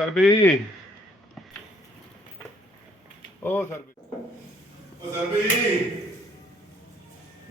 ਸਰਬੀ। ਓ ਸਰਬੀ। ਓ ਸਰਬੀ।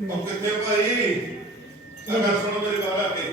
ਉਹ ਕਿੱਥੇ ਭਾਈ? ਸਰ ਮੈਂ ਸੁਣੋ ਮੇਰੀ ਗੱਲ ਆ ਕੇ।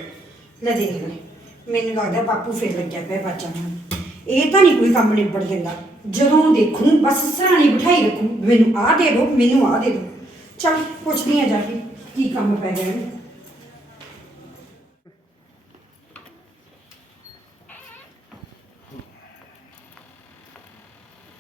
ਲੈ ਦੇਖ ਲੈ। ਮੈਨੂੰ ਲੱਗਦਾ ਬਾਪੂ ਫੇਰ ਲੱਗਿਆ ਪਿਆ ਬੱਚਾ ਨੂੰ ਇਹ ਤਾਂ ਨਹੀਂ ਕੋਈ ਕੰਮ ਨਿਬੜ ਜਾਂਦਾ ਜਦੋਂ ਦੇਖੂੰ ਬਸ ਸਰਾਣੀ ਬਿਠਾਈ ਰੱਖੂ। ਮੈਨੂੰ ਆਹ ਦੇ ਦਿਓ ਮੈਨੂੰ ਆਹ ਦੇ ਦਿਓ। ਚਲ ਪੁੱਛਦੀ ਆ ਜਾ ਕੇ ਕੀ ਕੰਮ ਪੈ ਗਿਆ ਇਹਨੂੰ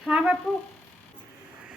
ਹਾਂ ਬਾਪੂ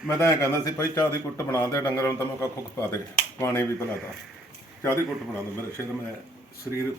ਮੈਂ ਤਾਂ ਇਹ ਕਹਿੰਦਾ ਸੀ ਭਾਈ ਚਾਹ ਦੀ ਕੁੱਟ ਬਣਾ ਦੇ ਡੰਗਰਾਂ ਨੂੰ ਤਾਂ ਮੈਂ ਕੱਖ ਖਾ ਦੇ ਪਾਣੀ ਵੀ ਪਿਲਾਤਾ ਚਾਹ ਦੀ ਕੁੱਟ ਬਣਾ ਦੇ ਮੇਰੇ ਸਿਰ ਮੈਂ ਸਰੀਰ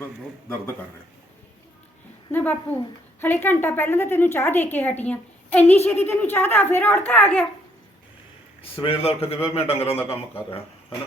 ਬਹੁਤ ਦਰਦ ਕਰ ਰਿਹਾ। ਨਾ ਬਾਪੂ ਹਲੇ ਘੰਟਾ ਪਹਿਲਾਂ ਤਾਂ ਤੈਨੂੰ ਚਾਹ ਦੇ ਕੇ ਹਟੀਆਂ ਇੰਨੀ ਛੇਤੀ ਤੈਨੂੰ ਚਾਹ ਦਾ ਫੇਰ ਔੜਕਾ ਆ ਗਿਆ। ਸਵੇਰ ਦਾ ਉੱਠ ਕੇ ਫਿਰ ਮੈਂ ਡੰਗਰਾਂ ਦਾ ਕੰਮ ਕਰ ਰਿਹਾ ਹੈਨਾ?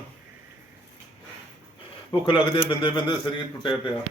ਭੁੱਖ ਲੱਗਦੀ ਹੈ ਬਿੰਦੇ ਬਿੰਦੇ ਸਰੀਰ ਟੁੱਟਿਆ ਪਿਆ।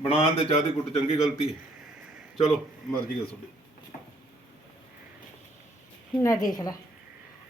ਬਣਾਉਣ ਦੇ ਚਾਹ ਦੀ ਕੁੱਟ ਚੰਗੀ ਗਲਤੀ। ਚਲੋ ਮਰਜ਼ੀ ਹੈ ਤੁਹਾਡੀ। ਨਾ ਦੇਖ ਲੈ।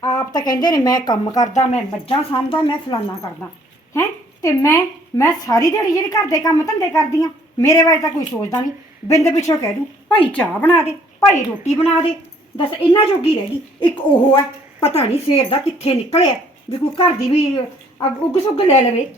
ਆਪ ਤਾਂ ਕਹਿੰਦੇ ਨੇ ਮੈਂ ਕੰਮ ਕਰਦਾ, ਮੈਂ ਮੱਝਾਂ ਸਾਂਭਦਾ, ਮੈਂ ਫਲਾਨਾ ਕਰਦਾ। ਹੈ? ਤੇ ਮੈਂ ਮੈਂ ਸਾਰੀ ਦਿਹਾੜੀ ਜਿਹੜੇ ਘਰ ਦੇ ਕੰਮ ਧੰਦੇ ਕਰਦੀ ਆ, ਮੇਰੇ ਬਾਰੇ ਤਾਂ ਕੋਈ ਸੋਚਦਾ ਨਹੀਂ। ਬਿੰਦ ਪਿੱਛੋਂ ਕਹਿ ਦੂੰ, ਭਾਈ ਚਾਹ ਬਣਾ ਦੇ, ਭਾਈ ਰੋਟੀ ਬਣਾ ਦੇ। ਬਸ ਇੰਨਾ ਜੋਗੀ ਰਹਿ ਗਈ। ਇੱਕ ਉਹ ਹੈ, ਪਤਾ ਨਹੀਂ ਸਵੇਰ ਦਾ ਕਿੱਥੇ ਨਿਕਲਿਆ, ਵੀ ਕੋਈ ਘਰ ਦੀ ਵੀ ਅੱਗ ਉੱਗ ਸੁੱਗ ਲੈ ਲਵੇ।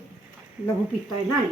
ਲਹੂ ਪੀਤਾ ਇਹਨਾਂ ਨੇ।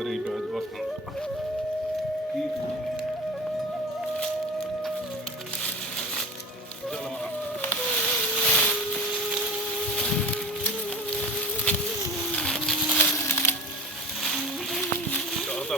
ਸਰੀ ਬਾਜ ਬਸ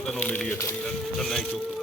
ਤੈਨੂੰ ਮਿਲੀ ਹੈ ਕਰੀ ਕੰਨਾ ਹੀ ਚੁੱਕਦਾ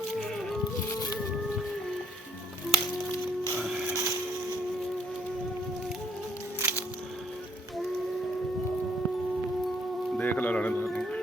ਦੇਖ ਲੈ ਰਾਣੇਦਾਰ ਨੂੰ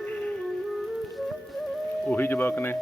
ਉਹੀ ਜਵਾਕ ਨੇ,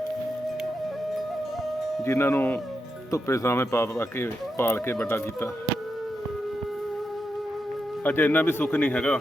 ਜਿਨ੍ਹਾਂ ਨੂੰ ਧੁੱਪੇ ਸਾਵੇਂ ਪਾ ਪਾ ਕੇ, ਪਾਲ ਕੇ ਵੱਡਾ ਕੀਤਾ। ਅੱਜ ਇੰਨਾ ਵੀ ਸੁੱਖ ਨਹੀਂ ਹੈਗਾ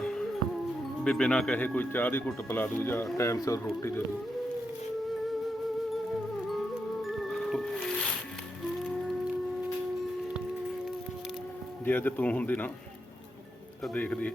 ਵੀ ਬਿਨਾਂ ਕਹੇ ਕੋਈ ਚਾਹ ਦੀ ਘੁੱਟ ਪਿਲਾ ਦੂ ਜਾਂ ਟਾਈਮ ਸਿਰ ਰੋਟੀ ਦੇ ਦੂ। ਜੇ ਅੱਜ ਤੂੰ ਹੁੰਦੀ ਨਾ, ਤਾਂ ਦੇਖਦੀ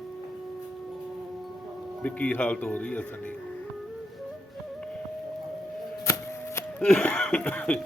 ਵੀ ਕੀ ਹਾਲਤ ਹੋ ਰਹੀ ਹੈ ਸਾਡੀ।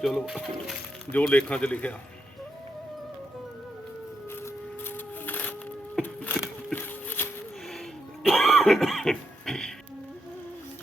ਚਲੋ ਜੋ ਲੇਖਾਂ 'ਚ ਲਿਖਿਆ।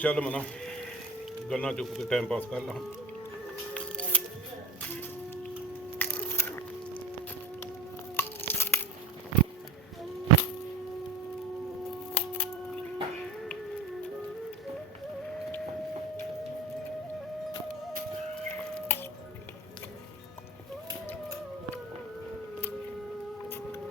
ਚੱਲ ਮਨਾ ਗੰਨਾ ਚੁੱਕ ਕੇ ਟਾਈਮ ਪਾਸ ਕਰ ਲਾ।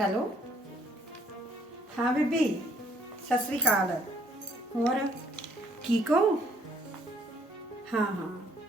ਹੈਲੋ। ਹਾਂ ਬੀਬੀ, ਸਤਿ ਸ੍ਰੀ ਅਕਾਲ। ਹੋਰ, ਠੀਕ ਹੋ? ਹਾਂ ਹਾਂ,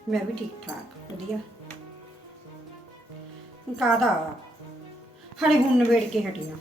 ਮੈਂ ਵੀ ਠੀਕ ਠਾਕ, ਵਧੀਆ। ਕਾਦਾ ਹਲੇ ਹੁਣ ਨਵੇੜ ਕੇ ਹਟੀਆਂ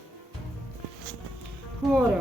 ਹੋਰ,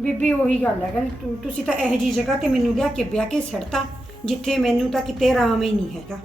ਬੀਬੀ ਉਹੀ ਗੱਲ ਹੈ ਕਿ ਤੁਸੀਂ ਤਾਂ ਇਹੋ ਜੀ ਜਗ੍ਹਾ ਤੇ ਮੈਨੂੰ ਲਿਆ ਕੇ ਵਿਆਹ ਕੇ ਛੱਡਤਾ ਜਿੱਥੇ ਮੈਨੂੰ ਤਾਂ ਕਿਤੇ ਆਰਾਮ ਹੀ ਨਹੀਂ ਹੈਗਾ।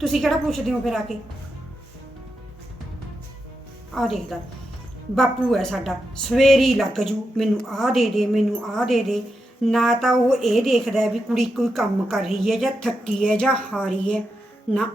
ਤੁਸੀਂ ਕਿਹੜਾ ਪੁੱਛਦੇ ਹੋ ਫਿਰ ਆ ਕੇ? ਆ ਦੇਖਦਾ ਬਾਪੂ ਹੈ ਸਾਡਾ, ਸਵੇਰੀ ਲੱਗ ਜੂ, ਮੈਨੂੰ ਆਹ ਦੇ ਦੇ, ਮੈਨੂੰ ਆਹ ਦੇ ਦੇ। ਨਾ ਤਾਂ ਉਹ ਇਹ ਦੇਖਦਾ ਹੈ ਵੀ ਕੁੜੀ ਕੋਈ ਕੰਮ ਕਰ ਰਹੀ ਹੈ, ਜਾਂ ਥੱਕੀ ਹੈ, ਜਾਂ ਹਾਰੀ ਹੈ। ਨਾ।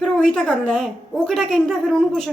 ਫਿਰ ਉਹੀ ਤਾਂ ਗੱਲ ਹੈ, ਉਹ ਕਿਹੜਾ ਕਹਿੰਦਾ ਫਿਰ ਉਹਨੂੰ ਕੁਛ?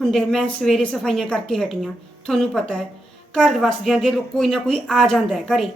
ਹੁੰਦੇ ਮੈਂ ਸਵੇਰੇ ਸਫਾਈਆਂ ਕਰਕੇ ਹਟੀਆਂ ਤੁਹਾਨੂੰ ਪਤਾ ਹੈ, ਘਰ ਵਸਦਿਆਂ ਦੇ ਕੋਈ ਨਾ ਕੋਈ ਆ ਜਾਂਦਾ ਹੈ ਘਰੇ।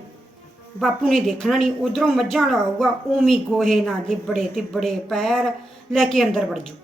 ਬਾਪੂ ਨੇ ਦੇਖਣਾ ਨਹੀਂ ਉਧਰੋਂ ਮੱਝਾਂ ਲਾਊਗਾ ਉਮੀ ਗੋਹੇ ਨਾਲ ਲਿਬੜੇ ਤੇ ਬੜੇ ਪੈਰ ਲੈ ਕੇ ਅੰਦਰ ਵੜ ਜੂ।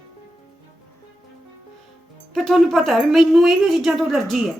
ਫਿਰ ਤੁਹਾਨੂੰ ਪਤਾ ਹੈ ਵੀ ਮੈਨੂੰ ਇਹਨਾਂ ਚੀਜ਼ਾਂ ਤੋਂ ਅਲਰਜੀ ਹੈ।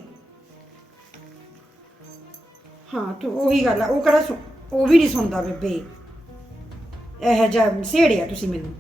ਹਾਂ, ਤੂੰ ਉਹੀ ਗੱਲ ਆ, ਉਹ ਕਿਹੜਾ ਸੁ- ਉਹ ਵੀ ਨਹੀਂ ਸੁਣਦਾ ਬੇਬੇ। ਇਹ ਜਿਹਾ ਸੇੜਿਆ ਤੁਸੀਂ ਮੈਨੂੰ।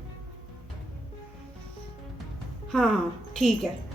ਹਾਂ, ਠੀਕ ਹੈ।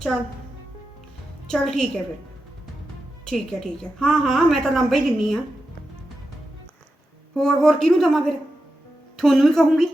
ਚਲ ਚਲ ਠੀਕ ਹੈ ਫਿਰ। ਠੀਕ ਹੈ ਠੀਕ ਹੈ। ਹਾਂ ਹਾਂ, ਮੈਂ ਤਾਂ ਲੰਬਾ ਹੀ ਦਿੰਨੀ ਆ। ਹੋਰ ਹੋਰ ਕਿਹਨੂੰ ਦਵਾਂ ਫਿਰ? ਤੁਹਾਨੂੰ ਹੀ ਕਹੂੰਗੀ।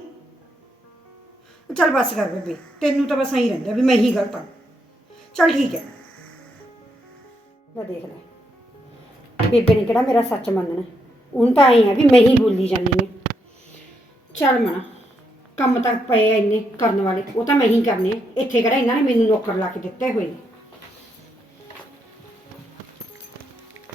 ਚੱਲ ਬਸ ਕਰ ਬੇਬੇ, ਤੈਨੂੰ ਤਾਂ ਬਸ ਐਂ ਰਹਿੰਦਾ ਵੀ ਮੈਂ ਹੀ ਗਲਤ ਹਾਂ ਚੱਲ ਠੀਕ ਹੈ। ਲੈ ਦੇਖ ਲੈ। ਬੇਬੇ ਨੇ ਕਿਹੜਾ ਮੇਰਾ ਸੱਚ ਮੰਨਣਾ। ਉਹਨੂੰ ਤਾਂ ਐਂ ਆ ਵੀ ਮੈਂ ਹੀ ਬੋਲੀ ਜਾਂਦੀ ਹਾਂ। ਚੱਲ ਮਣਾ ਕੰਮ ਤਾਂ ਪਏ ਆ ਇੰਨੇ ਕਰਨ ਵਾਲੇ, ਉਹ ਤਾਂ ਮੈਂ ਹੀ ਕਰਨੇ ਆ। ਇੱਥੇ ਕਿਹੜਾ ਇਹਨਾਂ ਨੇ ਮੈਨੂੰ ਨੌਕਰ ਲਾ ਕੇ ਦਿੱਤੇ ਹੋਏ ਨੇ।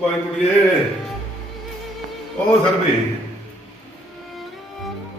ਭਾਈ ਕੁੜੀਏ। ਉਹ ਸਰਬੀ।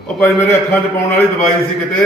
ਉਹ ਭਾਈ ਮੇਰੇ ਅੱਖਾਂ 'ਚ ਪਾਉਣ ਵਾਲੀ ਦਵਾਈ ਸੀ ਕਿਤੇ।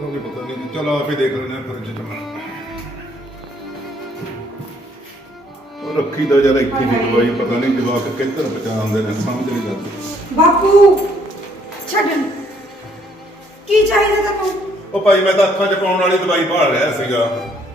ਉਹ ਵੀ ਪਤਾ ਨਹੀਂ ਚਲੋ ਆਪੇ ਦੇਖ ਲੈਣੇ ਆ ਫਰਿੱਜ 'ਚ ਮੈਂ। ਉਹ ਰੱਖੀ ਦਾ ਜਰਾ ਇੱਥੇ ਦੀ ਦਵਾਈ ਪਤਾ ਨਹੀਂ ਜਵਾਕ ਕਿੱਧਰ ਹੁੰਦੇ ਨੇ ਸਮਝ ਨਹੀਂ ਲੱਗਦੀ। ਬਾਪੂ ਛੱਡ ਕੀ ਚਾਹੀਦਾ ਤੈਨੂੰ? ਉਹ ਭਾਈ ਮੈਂ ਤਾਂ ਅੱਖਾਂ 'ਚ ਪਾਉਣ ਵਾਲੀ ਦਵਾਈ ਭਾਲ ਰਿਹਾ ਸੀਗਾ।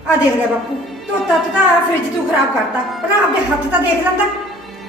ਆ ਦੇਖ ਲੈ ਬਾਪੂ। ਧੋਤਾ ਤਾਂ ਫ੍ਰਿਜ ਤੂੰ ਖਰਾਬ ਕਰਤਾ। ਪਰ ਆਪਦੇ ਹੱਥ ਤਾਂ ਦੇਖ ਲੈਂਦਾ।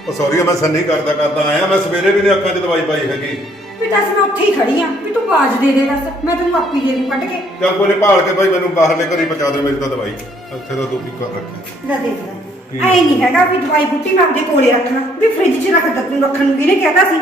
ਉਹ ਸੌਰੀ ਮੈਂ ਸੰਨੀ ਕਰਦਾ ਕਰਦਾ ਆਇਆ। ਮੈਂ ਸਵੇਰੇ ਵੀ ਨੇ ਅੱਖਾਂ 'ਚ ਦਵਾਈ ਪਾਈ ਹੈਗੀ। ਵੀ ਦੱਸ ਮੈਂ ਉੱਥੇ ਹੀ ਖੜੀ ਆ। ਵੀ ਤੂੰ ਬਾਜ ਦੇ ਦੇ ਦੱਸ। ਮੈਂ ਤੈਨੂੰ ਆਪੀ ਦੇ ਦੂੰ ਕੱਢ ਕੇ। ਚੱਲ ਨੀ, ਭਾਲ ਕੇ ਭਾਈ ਮੈਨੂੰ ਬਾਹਰਲੇ ਘਰੀ ਪਹੁੰਚਾ ਦਿਓ ਮੇਰੀ ਤਾਂ ਦਵਾਈ। ਇੱਥੇ ਤਾਂ ਦੁਖੀ ਕਰ ਰੱਖੀ। ਲੈ ਦੇਖ ਲੈ। ਐ ਨਹੀਂ ਹੈਗਾ ਵੀ ਦਵਾਈ ਬੁੱਟੀ ਮੈਂ ਆਪਦੇ ਕੋਲੇ ਰੱਖਣਾ। ਵੀ ਫ੍ਰਿਜ 'ਚ ਰੱਖ ਤੂੰ ਰੱਖਣ ਨੂੰ ਕਿਹਨੇ ਕਹਿਤਾ ਸੀ।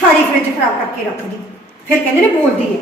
ਸਾਰੀ ਫ੍ਰਿਜ ਖਰਾਬ ਕਰਕੇ ਰੱਖਦੀ ਫਿਰ ਕਹਿੰਦੇ ਨੇ ਬੋਲਦੀ ਏ।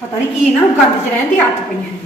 ਪਤਾ ਨਹੀਂ ਕੀ ਇਹਨਾਂ ਨੂੰ ਗੰਦ 'ਚ ਰਹਿਣ ਦੀ ਆਦਤ ਪਈ ਹੈ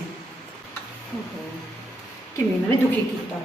ਕਿਵੇਂ ਇਹਨਾਂ ਨੇ ਦੁਖੀ ਕੀਤਾ।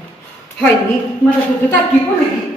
ਹਾਏ ਨਹੀਂ ਮੈਂ ਤਾਂ ਦੁੱਧ ਧਰਤੀ ਭੁੱਲ ਗਈ।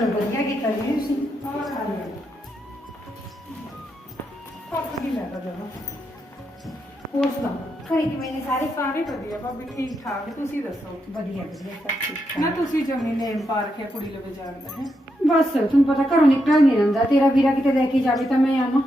ਚਲੋ ਵਧੀਆ ਕੀਤਾ ਜੀ ਤੁਸੀਂ ਹੋਰ ਆ ਗਿਆ। ਭਾਬੀ ਦੀ ਲੱਗਾ ਜਮਾ। ਹੋਰ ਸੁਣਾਓ? ਘਰੇ ਕਿਵੇਂ ਨੇ ਸਾਰੇ? ਸਾਰੇ ਵਧੀਆ ਭਾਬੀ ਠੀਕ ਠਾਕ। ਤੁਸੀਂ ਦੱਸੋ? ਵਧੀਆ ਵਧੀਆ ਸਭ ਠੀਕ ਨਾ ਠਾਕ ਤੁਸੀਂ ਜਮੀ ਨੇਮ ਪਾ ਰੱਖਿਆ ਕੁੜੀ ਲਵੇ ਜਾਣ ਦਾ ਹੈ? ਬਸ ਤੁਹਾਨੂੰ ਪਤਾ ਘਰੋਂ ਨਿਕਲ ਨਹੀਂ ਰਹਿੰਦਾ ਤੇਰਾ ਵੀਰਾ ਕਿਤੇ ਲੈ ਕੇ ਜਾਵੇ ਤਾਂ ਮੈਂ ਆਵਾਂ।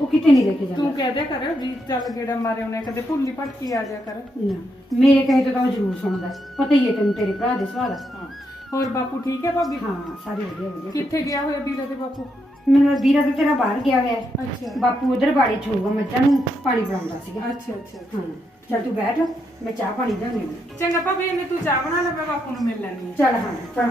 ਉਹ ਕਿਤੇ ਨਹੀਂ ਲੈ ਕੇ ਤੂੰ ਜਾਂਦਾ ਕਹਦੇ ਕਰ ਵੀ ਚੱਲ ਗੇੜਾ ਮਾਰੇ ਉਹਨੇ ਕਦੇ ਭੁੱਲੀ ਭਟਕੀ ਆ ਜਾ ਕਰ। ਨਾ ਮੇਰੇ ਕਹੇ ਤੋਂ ਤਾਂ ਉਹ ਜ਼ਰੂਰ ਸੁਣਦਾ। ਹੈ। ਪਤਾ ਹੀ ਹੈ ਤੈਨੂੰ ਤੇਰੇ ਭਰਾ ਦੇ ਸੁਭਾਅ ਦਾ ਹਾਂ। ਹੋਰ ਬਾਪੂ ਠੀਕ ਹੈ ਭਾਬੀ? ਹਾਂ ਸਾਰੇ ਵਧੀਆ ਵਧੀਆ। ਕਿੱਥੇ ਗਿਆ ਹੋਇਆ ਵੀਰੇ ਤੇ ਬਾਪੂ? ਮੈਨੂੰ ਵੀਰਾ ਤਾਂ ਤੇਰਾ ਬਾਹਰ ਗਿਆ ਹੋਇਆ। ਹੈ। ਅੱਛਾ। ਬਾਪੂ ਉਧਰ ਬਾੜੀ ਹੋਊਗਾ ਮੱਝਾਂ ਨੂੰ ਪਾਣੀ ਪਿਲਾਉਂਦਾ ਸੀਗਾ। ਅੱਛਾ ਅੱਛਾ ਹਾਂ ਚੱਲ ਤੂੰ ਬੈਠ ਮੈਂ ਚਾਹ ਪਾਣੀ ਲਿਆਉਂਦੀ ਹਾਂ। ਚੰਗਾ ਭਾਬੀ ਇਹਨੇ ਤੂੰ ਚਾਹ ਬਣਾ ਲੈ ਮੈਂ ਬਾਪੂ ਨੂੰ ਮਿਲ ਲੈਣੀ ਹੈ। ਚੱਲ ਹਾਂ ਚੱਲ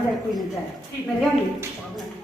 ਜਾ ਕੋਈ ਨਹੀਂ ਜਾ ਠੀਕ। ਮੈਂ ਲਿਆਉਂਦੀ ਹਾਂ। ਚਾਹ ਬਣਾ ਕੇ।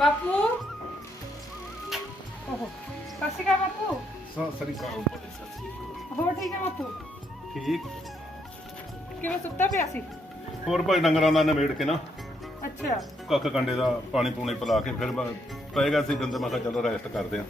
ਬਾਪੂ। ਓਹੋ ਸਤਿ ਸ਼੍ਰੀ ਅਕਾਲ ਬਾਪੂ। ਸਤਿ ਸ੍ਰੀ ਅਕਾਲ। ਹੋਰ ਠੀਕ ਹੈ ਬਾਪੂ? ਠੀਕ। ਕਿਵੇਂ ਸੁੱਤਾ ਪਿਆ ਸੀ? ਹੋਰ ਭਾਈ ਡੰਗਰਾਂ ਦਾ ਨਿਬੇੜ ਕੇ ਨਾ ਅੱਛਾ। ਕੱਖ ਕੰਡੇ ਦਾ ਪਾਣੀ ਪੂਣੀ ਪਿਲਾ ਕੇ ਫਿਰ ਮੈਂ ਪਏਗਾ ਸੀ ਗੰਦੇ ਮੈਂ ਕਿਹਾ ਚਲੋ ਰੈਸਟ ਕਰਦੇ ਆ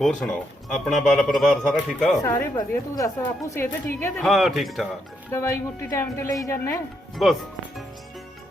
ਹੋਰ ਸੁਣਾਓ? ਆਪਣਾ ਬਾਲ ਪਰਿਵਾਰ ਸਾਰਾ ਠੀਕ ਆ? ਸਾਰੇ ਵਧੀਆ ਤੂੰ ਦੱਸ ਬਾਪੂ ਸਿਹਤ ਠੀਕ ਹੈ ਤੇਰੀ? ਹਾਂ ਠੀਕ ਠਾਕ। ਦਵਾਈ ਬੂਟੀ ਟਾਈਮ ਤੇ ਲਈ ਜਾਂਦੇ ਬਸ।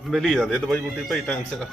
ਮਿਲ ਜਾਂਦੇ ਦਵਾਈ ਬੂਟੀ ਭਾਈ ਟਾਈਮ ਸਿਰ।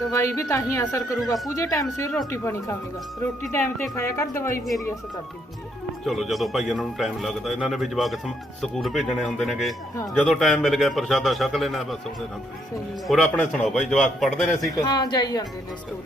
ਦਵਾਈ ਵੀ ਤਾਂ ਹੀ ਅਸਰ ਕਰੂਗਾ। ਬਾਪੂ ਜੇ ਟਾਈਮ ਸਿਰ ਰੋਟੀ ਪਾਣੀ ਖਾਵੇਗਾ। ਰੋਟੀ ਟਾਈਮ ਤੇ ਖਾਇਆ ਕਰ, ਦਵਾਈ ਫੇਰ ਹੀ ਅਸਰ ਕਰਦੀ ਹੁੰਦੀ ਚਲੋ ਜਦੋਂ ਭਾਈ ਇਹਨਾਂ ਨੂੰ ਟਾਈਮ ਲੱਗਦਾ ਇਹਨਾਂ ਨੇ ਵੀ ਜਵਾਕ ਸਮ- ਸਕੂਲ ਭੇਜਣੇ ਹੁੰਦੇ ਨੇਗੇ। ਜਦੋਂ ਟਾਈਮ ਮਿਲ ਗਿਆ ਪ੍ਰਸ਼ਾਦਾ ਛਕ ਲੈਣਾ ਬਸ ਉਹਦੇ ਨਾਲ। ਹੋਰ ਆਪਣੇ ਸੁਣਾਓ ਭਾਈ ਜਵਾਕ ਪੜ੍ਹਦੇ ਨੇ ਸੀ ਕਿ ਹਾਂ ਜਾਈ ਜਾਂਦੇ ਨੇ ਸਕੂਲ।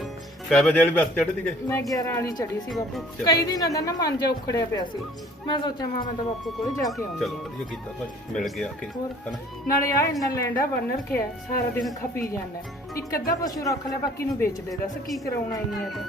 ਕੈ ਵਜੇ ਵਾਲੀ ਬੱਸ ਚੜ੍ਹਦੀ ਗਏ ਮੈਂ 11 ਵਾਲੀ ਚੜੀ ਸੀ ਬਾਪੂ। ਕਈ ਦਿਨਾਂ ਦਾ ਨਾ ਮਨ ਜਾ ਉਖੜਿਆ ਪਿਆ ਸੀ। ਮੈਂ ਸੋਚਿਆ ਮਾਂ ਮੈਂ ਤਾਂ ਬਾਪੂ ਕੋਲ ਜਾ ਕੇ ਆਉਂਦੀ ਚਲੋ ਵਧੀਆ ਕੀਤਾ ਭਾਈ ਮਿਲ ਗਿਆ ਕੇ ਹਨਾ? ਨਾਲੇ ਆ ਇੰਨਾ ਲੈਂਡਾ ਬੰਨ ਰੱਖਿਆ ਸਾਰਾ ਦਿਨ ਖਪੀ ਜਾਂਦਾ ਇੱਕ ਅੱਧਾ ਪਸ਼ੂ ਰੱਖ ਲਿਆ ਬਾਕੀ ਨੂੰ ਵੇਚ ਦੇ ਦੱਸ ਕੀ ਕਰਾਉਣਾ ਇੰਨੀਆਂ ਤੇ?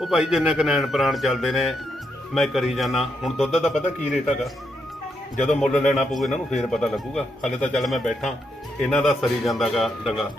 ਉਹ ਭਾਈ ਜਿੰਨੇ ਕੁ ਨੈਣ ਪ੍ਰਾਣ ਚੱਲਦੇ ਨੇ ਮੈਂ ਕਰੀ ਜਾਣਾ ਹੁਣ ਦੁੱਧ ਦਾ ਪਤਾ ਕੀ ਰੇਟ ਹੈਗਾ? ਜਦੋਂ ਮੁੱਲ ਲੈਣਾ ਪਊ ਇਹਨਾਂ ਨੂੰ ਫੇਰ ਪਤਾ ਲੱਗੂਗਾ। ਹਾਲੇ ਤਾਂ ਚੱਲ ਮੈਂ ਬੈਠਾ। ਇਹਨਾਂ ਦਾ ਸਰੀ ਜਾਂਦਾਗਾ ਡੰਗਾ।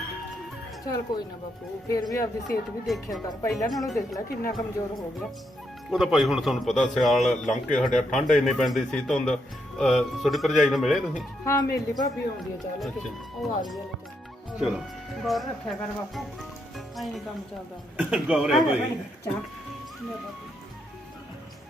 ਚੱਲ ਕੋਈ ਨਾ ਬਾਪੂ ਫੇਰ ਵੀ ਆਪਦੀ ਸਿਹਤ ਵੀ ਦੇਖਿਆ ਕਰ। ਪਹਿਲਾਂ ਨਾਲੋਂ ਦੇਖ ਲੈ ਕਿੰਨਾ ਕਮਜ਼ੋਰ ਹੋ ਗਿਆ। ਉਹ ਤਾਂ ਭਾਈ ਹੁਣ ਤੁਹਾਨੂੰ ਪਤਾ ਸਿਆਲ ਲੰਘ ਕੇ ਹਟਿਆ ਠੰਡ ਇੰਨੀ ਪੈਂਦੀ ਸੀ ਧੁੰਦ। ਤੁਹਾਡੀ ਭਰਜਾਈ ਨੂੰ ਮਿਲੇ ਤੁਸੀਂ? ਹਾਂ ਮੇਲੀ ਭਾਬੀ ਆਉਂਦੀ ਆ ਚੱਲ ਅੱਛਾ। ਉਹ ਆ ਰਹੀ ਆ ਲੈ ਕੇ। ਚਲੋ। ਗੌਰ ਰੱਖਿਆ ਕਰ ਬਾਪੂ। ਐਂ ਨਹੀਂ ਕੰਮ ਚੱਲਦਾ। ਗੌਰੇ ਭਾਈ ਚਾਹ। ਲੈ ਬਾਪੂ।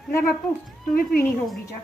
ਲੈ ਬਾਪੂ ਤੂੰ ਵੀ ਪੀਣੀ ਹੋਊਗੀ ਚਾਹ।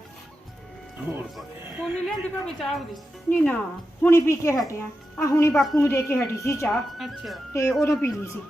ਹੋਰ ਤਾਂ ਤੂੰ ਨਹੀਂ ਲੈਂਦੀ ਭਾਬੀ ਚਾਹ ਉਹਦੀ? ਨਹੀਂ ਨਾ ਹੁਣੀ ਪੀ ਕੇ ਹਟਿਆ। ਆ ਹੁਣੀ ਬਾਪੂ ਨੂੰ ਦੇ ਕੇ ਹਟੀ ਸੀ ਚਾਹ। ਅੱਛਾ। ਤੇ ਉਦੋਂ ਪੀ ਲਈ ਸੀ।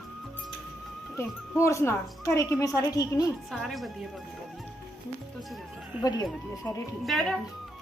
ਤੇ ਹੋਰ ਸੁਣਾ ਘਰੇ ਕਿਵੇਂ ਸਾਰੇ ਠੀਕ ਨੇ? ਸਾਰੇ ਵਧੀਆ ਭਾਬੀ ਵਧੀਆ। ਤੁਸੀਂ ਦੱਸੋ? ਵਧੀਆ ਵਧੀਆ ਸਾਰੇ ਠੀਕ ਦੇ ਦੇ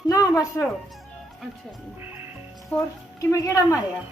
ਨਾ। ਬਸ। ਅੱਛਾ। ਹੋਰ ਕਿਵੇਂ ਕਿਹੜਾ ਮਾਰਿਆ?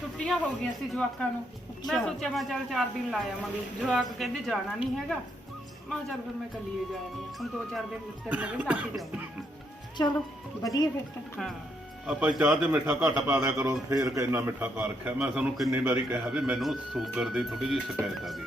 ਛੁੱਟੀਆਂ ਹੋ ਗਈਆਂ ਸੀ ਜਵਾਕਾਂ ਨੂੰ। ਮੈਂ। ਸੋਚਿਆ ਮੈਂ ਚੱਲ 4 ਦਿਨ ਲਾ ਆਵਾਂਗੇ। ਜਵਾਕ ਕਹਿੰਦੇ ਜਾਣਾ ਨਹੀਂ ਹੈਗਾ। ਮੈਂ ਚੱਲ ਫਿਰ ਮੈਂ ਕੱਲੀ ਹੀ ਜਾਣੀ ਹੁਣ ਦੋ ਚਾਰ ਦਿਨ ਤਿੰਨ ਦਿਨ ਲਾ ਕੇ ਜਾਊਂਗੀ। ਚਲੋ ਵਧੀਆ ਫਿਰ ਤਾਂ। ਹਾਂ। ਆਪਾਂ ਚਾਹ ਤੇ ਮਿੱਠਾ ਘੱਟ ਪਾ ਦਿਆ ਕਰੋ ਫੇਰ ਕਿੰਨਾ ਮਿੱਠਾ ਪਾ ਰੱਖਿਆ। ਮੈਂ ਤੁਹਾਨੂੰ ਕਿੰਨੀ ਵਾਰੀ ਕਿਹਾ ਵੀ ਮੈਨੂੰ ਸ਼ੂਗਰ ਦੀ ਥੋੜੀ ਜਿਹੀ ਸ਼ਿਕਾਇਤ ਆ ਗਈ।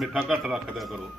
ਮਿੱਠਾ ਘੱਟ ਰੱਖ ਦਿਆ ਕਰੋ।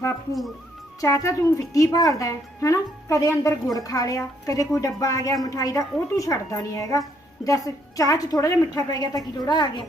ਬਾਪੂ ਚਾਹ ਤਾਂ ਤੂੰ ਫਿੱਕੀ ਭਾਲਦਾ ਹੈ ਹਨਾ? ਕਦੇ ਅੰਦਰ ਗੁੜ ਖਾ ਲਿਆ ਕਦੇ ਕੋਈ ਡੱਬਾ ਆ ਗਿਆ ਮਠਾਈ ਦਾ ਉਹ ਤੂੰ ਛੱਡਦਾ ਨਹੀਂ ਹੈਗਾ। ਦੱਸ ਚਾਹ 'ਚ ਥੋੜਾ ਜਿਹਾ ਮਿੱਠਾ ਪੈ ਗਿਆ ਤਾਂ ਕੀ ਲੋੜਾ ਆ ਗਿਆ?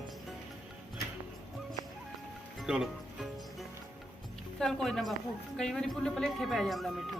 ਚਲੋ। ਚੱਲ ਕੋਈ ਨਾ ਬਾਪੂ ਕਈ ਵਾਰੀ ਭੁੱਲ ਭੁਲੇਖੇ ਪੈ ਜਾਂਦਾ ਮਿੱਠਾ।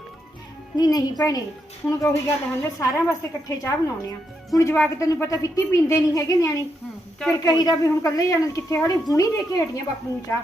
ਨਹੀਂ ਨਹੀਂ ਭੈਣੇ ਹੁਣ ਤਾਂ ਉਹੀ ਗੱਲ ਹੈ ਸਾਰਿਆਂ ਵਾਸਤੇ ਇਕੱਠੇ ਚਾਹ ਬਣਾਉਣੇ ਆ। ਹੁਣ ਜਵਾਕ ਤੈਨੂੰ ਪਤਾ ਫਿੱਕੀ ਪੀਂਦੇ ਨਹੀਂ ਹੈਗੇ ਨਿਆਣੇ। ਹੂੰ ਫਿਰ ਕਹੀਦਾ ਵੀ ਹੁਣ ਕੱਲੇ ਜਾਣਾ ਕਿੱਥੇ ਹਾਲੇ ਹੁਣੀ ਦੇ ਕੇ ਹਟੀਆਂ ਬਾਪੂ ਨੂੰ ਚਾਹ।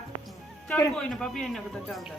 ਚੱਲ ਕੋਈ ਨਾ ਭਾਬੀ ਇੰਨਾ ਕੁ ਤਾਂ ਚੱਲਦਾ।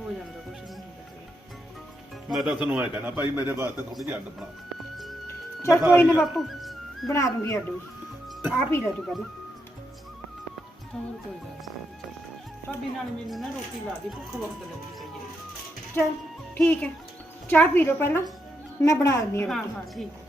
ਹੋ ਜਾਂਦਾ ਕੁਛ ਨਹੀਂ ਹੁੰਦਾ। ਮੈਂ ਤਾਂ ਤੁਹਾਨੂੰ ਐ ਕਹਿਣਾ ਭਾਈ ਮੇਰੇ ਵਾਸਤੇ ਥੋੜੀ ਜਿਹੀ ਅੱਡ ਬਣਾ ਚਲ ਕੋਈ ਨਾ। ਬਾਪੂ ਬਣਾ ਦੂੰਗੀ ਅੱਡੂ ਆ ਪੀ ਲੈ ਤੂੰ ਪਹਿਲਾਂ। ਹੋਰ ਕੋਈ ਗੱਲ। ਭਾਬੀ ਨਾਲ ਮੈਨੂੰ ਨਾ ਰੋਟੀ ਲਾ ਦੀ ਭੁੱਖ ਬਹੁਤ ਲੱਗੀ ਪਈ ਹੈ। ਚਲ ਠੀਕ ਹੈ। ਚਾਹ ਪੀ ਲਓ ਪਹਿਲਾਂ ਮੈਂ ਬਣਾ ਦਿੰਦੀ ਹਾਂ ਹਾਂ ਰੋਟੀ। ਹਾਂ ਠੀਕ। ਹੈ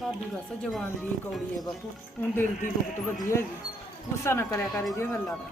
ਭਾਬੀ ਬਸ ਜਵਾਨ ਦੀ ਕੌੜੀ ਹੈ ਬਾਪੂ। ਹੁਣ ਦਿਲ ਦੀ ਬਹੁਤ ਵਧੀਆ ਹੈਗੀ। ਗੁੱਸਾ ਨਾ ਕਰਿਆ ਕਰ ਇਹਦੀਆਂ ਗੱਲਾਂ ਦਾ।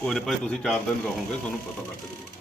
ਕੋਈ ਨੀ ਭਾਈ ਤੁਸੀਂ 4 ਦਿਨ ਰਹੋਗੇ ਤੁਹਾਨੂੰ ਪਤਾ ਲੱਗ ਜਾਊਗਾ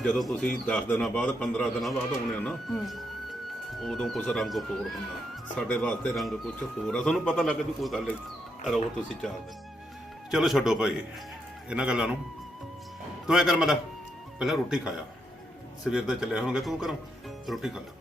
ਜਦੋਂ ਤੁਸੀਂ 10 ਦਿਨਾਂ ਬਾਅਦ 15 ਦਿਨਾਂ ਬਾਅਦ ਆਉਣੇ ਹੋ ਨਾ ਹੂੰ। ਉਦੋਂ ਕੁਝ ਰੰਗ ਹੋਰ ਹੁੰਦਾ। ਸਾਡੇ ਵਾਸਤੇ ਰੰਗ ਕੁਝ ਹੋਰ ਆ। ਤੁਹਾਨੂੰ ਪਤਾ ਲੱਗ ਜੂ ਕੋਈ ਗੱਲ ਨਹੀਂ। ਰਹੋ ਤੁਸੀਂ 4 ਦਿਨ। ਚਲੋ ਛੱਡੋ ਭਾਈ ਇਹਨਾਂ ਗੱਲਾਂ ਨੂੰ। ਤੂੰ ਐ ਕਰ ਮਲਾ ਪਹਿਲਾਂ ਰੋਟੀ ਖਾਇਆ ਸਵੇਰ ਦਾ ਚੱਲਿਆ ਹੋਵਾਂਗਾ ਤੂੰ ਕਰੋ ਰੋਟੀ ਖਾ ਲੈ।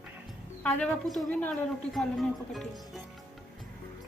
ਆ ਜਾ ਬਾਪੂ ਤੂੰ ਵੀ ਨਾਲੇ ਰੋਟੀ ਖਾ ਲੈ ਮੇਰੇ ਕੋਲ ਇਕੱਠੀ।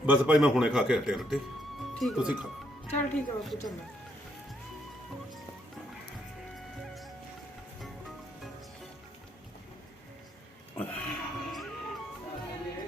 ਬਸ ਭਾਈ ਮੈਂ ਹੁਣੇ ਖਾ ਕੇ ਹਟਿਆ ਰੋਟੀ। ਠੀਕ ਹੈ ਤੁਸੀਂ ਖਾ ਚਲ ਠੀਕ ਹੈ ਬਾਪੂ ਚੰਗਾ।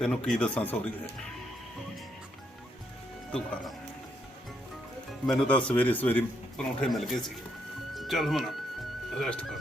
ਤੈਨੂੰ ਕੀ ਦੱਸਾਂ ਸੌਰੀ। ਤੂੰ ਖਾ ਲਾ। ਮੈਨੂੰ ਤਾਂ ਸਵੇਰੇ ਸਵੇਰੇ ਪਰੌਂਠੇ ਮਿਲ ਗਏ ਸੀ। ਚੱਲ ਹੁਣ ਰੈਸਟ ਕਰ।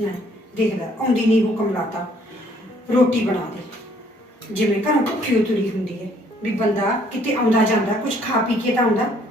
ਲੈ, ਦੇਖ ਆਉਂਦੀ ਨਹੀਂ ਹੁਕਮ ਲਾਤਾ। ਰੋਟੀ ਬਣਾ ਦੇ। ਜਿਵੇਂ ਘਰੋਂ ਭੁੱਖੀ ਉਤਰੀ ਹੁੰਦੀ ਹੈ ਵੀ ਬੰਦਾ ਕਿਤੇ ਆਉਂਦਾ ਜਾਂਦਾ ਕੁਝ ਖਾ ਪੀ ਕੇ ਤਾਂ ਆਉਂਦਾ।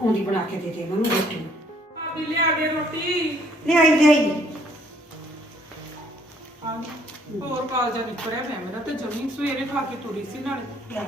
ਆਉਂਦੀ ਬਣਾ ਕੇ ਦੇ ਦੇ ਇਹਨਾਂ ਨੂੰ ਰੋਟੀ। ਭਾਬੀ ਲਿਆ ਦੇ ਰੋਟੀ। ਲਿਆਈ ਲਿਆਈ। ਹਾਂ ਹੋਰ ਕਾਲਜਾ ਨਿਕਲਿਆ ਪਿਆ ਮੇਰਾ ਤੇ ਜਮੀ ਸਵੇਰੇ ਖਾ ਕੇ ਤੁਰੀ ਸੀ ਨਾਲੇ।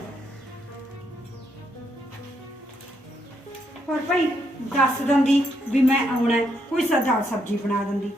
ਹੋਰ ਭਾਈ ਦੱਸ ਦਿੰਦੀ ਵੀ ਮੈਂ ਆਉਣਾ ਹੈ, ਕੋਈ ਸਦਾ ਸਬਜ਼ੀ ਬਣਾ ਦਿੰਦੀ।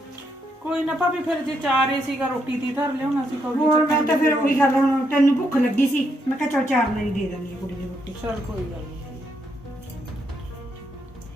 ਕੋਈ ਨਾ ਭਾਬੀ ਫਿਰ ਜੇ ਚਾਰੇ ਸੀਗਾ ਰੋਟੀ ਦੀ ਧਰ ਲਿਆਉਣਾ ਸੀ ਕੌੜੀ ਹੋਰ ਮੈਂ ਤਾਂ ਫਿਰ ਉਹੀ ਗੱਲ ਹੁਣ ਤੈਨੂੰ ਭੁੱਖ ਲੱਗੀ ਸੀ। ਮੈਂ ਕਿਹਾ ਚਲ ਚਾਰ ਨਾਲ ਹੀ ਦੇ ਦਿੰਦੀ ਹਾਂ ਕੁੜੀ ਦੀ ਰੋਟੀ। ਚਲ ਕੋਈ ਗੱਲ ਨਹੀਂ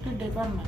ਢਿੱਡੇ ਭਰਨਾ।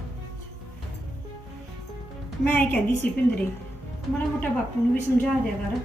ਮੈਂ ਇਹ ਕਹਿੰਦੀ ਸੀ ਭਿੰਦਰੇ ਮਾੜਾ ਮੋਟਾ ਬਾਪੂ ਨੂੰ ਵੀ ਸਮਝਾ ਦਿਆ ਕਰ।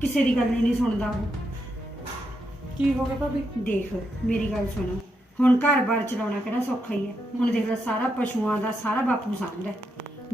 ਕਿਸੇ ਦੀ ਗੱਲ ਹੀ ਨਹੀਂ ਸੁਣਦਾ ਉਹ। ਕੀ ਹੋ ਗਿਆ ਭਾਬੀ? ਦੇਖ ਮੇਰੀ ਗੱਲ ਸੁਣ। ਹੁਣ ਘਰ-ਬਾਰ ਚਲਾਉਣਾ ਕਿਹੜਾ ਸੌਖਾ ਹੀ ਹੈ। ਹੁਣ ਦੇਖ ਲੈ ਸਾਰਾ ਪਸ਼ੂਆਂ ਦਾ ਸਾਰਾ ਬਾਪੂ ਸਾਂਭਦਾ ਹੈ।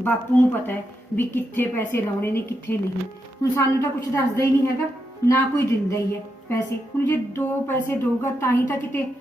ਬਾਪੂ ਨੂੰ ਪਤਾ ਹੈ ਵੀ ਕਿੱਥੇ ਪੈਸੇ ਲਾਉਣੇ ਨੇ ਕਿੱਥੇ ਨਹੀਂ। ਹੁਣ ਸਾਨੂੰ ਤਾਂ ਕੁਝ ਦੱਸਦਾ ਹੀ ਨਹੀਂ ਹੈਗਾ ਨਾ ਕੋਈ ਦਿੰਦਾ ਹੀ ਹੈ ਪੈਸੇ। ਹੁਣ ਜੇ ਦੋ ਪੈਸੇ ਦਊਗਾ ਤਾਂ ਹੀ ਤਾਂ ਕਿਤੇ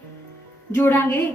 ਜੋੜਾਂਗੇ।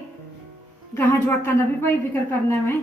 ਗਾਹਾਂ ਜਵਾਕਾਂ ਦਾ ਵੀ ਭਾਈ ਫਿਕਰ ਕਰਨਾ ਮੈਂ।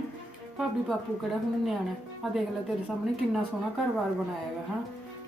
ਭਾਬੀ ਬਾਪੂ ਕਿਹੜਾ ਹੁਣ ਨਿਆਣਾ ਆ ਦੇਖ ਲੈ ਤੇਰੇ ਸਾਹਮਣੇ ਕਿੰਨਾ ਸੋਹਣਾ ਘਰ-ਬਾਰ ਬਣਾਇਆ ਹੈਗਾ ਹਾਂ?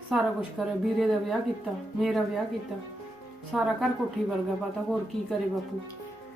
ਸਾਰਾ ਕੁਝ ਕਰੇ ਵੀਰੇ ਦਾ ਵਿਆਹ ਕੀਤਾ ਮੇਰਾ ਵਿਆਹ ਕੀਤਾ। ਸਾਰਾ ਘਰ ਕੋਠੀ ਵਰਗਾ ਪਤਾ ਹੋਰ ਕੀ ਕਰੇ ਬਾਪੂ?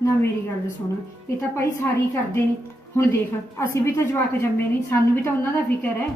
ਨਾ ਮੇਰੀ ਗੱਲ ਸੁਣ ਇਹ ਤਾਂ ਭਾਈ ਸਾਰੀ ਕਰਦੇ ਨੇ। ਹੁਣ ਦੇਖ ਅਸੀਂ ਵੀ ਤਾਂ ਜਵਾਕ ਜੰਮੇ ਨਹੀਂ ਸਾਨੂੰ ਵੀ ਤਾਂ ਉਹਨਾਂ ਦਾ ਫਿਕਰ ਹੈ।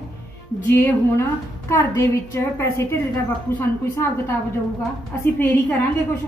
ਜੇ ਹੁਣ ਘਰ ਦੇ ਵਿੱਚ ਪੈਸੇ ਢਿੱਲੇ ਦਾ ਬਾਪੂ ਸਾਨੂੰ ਕੋਈ ਹਿਸਾਬ ਕਿਤਾਬ ਦੇਊਗਾ ਅਸੀਂ ਫੇਰ ਹੀ ਕਰਾਂਗੇ ਕੁਝ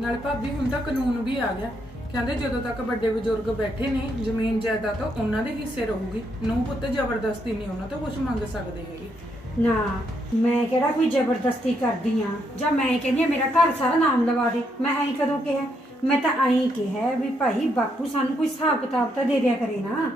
ਨਾਲੇ ਭਾਬੀ ਹੁਣ ਤਾਂ ਕਾਨੂੰਨ ਵੀ ਆ ਗਿਆ। ਕਹਿੰਦੇ ਜਦੋਂ ਤੱਕ ਵੱਡੇ ਬਜ਼ੁਰਗ ਬੈਠੇ ਨੇ ਜ਼ਮੀਨ ਜਾਇਦਾਦ ਤਾਂ ਉਹਨਾਂ ਦੇ ਹਿੱਸੇ ਰਹੂਗੀ। ਨੂੰ ਪੁੱਤ ਜ਼ਬਰਦਸਤੀ ਨਹੀਂ ਉਹਨਾਂ ਤੋਂ ਕੁਝ ਮੰਗ ਸਕਦੇ ਹੈਗੇ। ਨਾ ਮੈਂ ਕਿਹੜਾ ਕੋਈ ਜ਼ਬਰਦਸਤੀ ਕਰਦੀ ਆ? ਜਾਂ ਮੈਂ ਕਹਿੰਦੀ ਆ ਮੇਰਾ ਘਰ ਸਾਰਾ ਨਾਮ ਲਵਾ ਦੇ। ਮੈਂ ਐਂ ਕਦੋਂ ਕਿਹਾ? ਮੈਂ ਤਾਂ ਐਂ ਕਿਹਾ ਵੀ ਭਾਈ ਬਾਪੂ ਸਾਨੂੰ ਕੋਈ ਹਿਸਾਬ ਕਿਤਾਬ ਤਾਂ ਦੇ ਦਿਆ ਕਰੇ ਨਾ।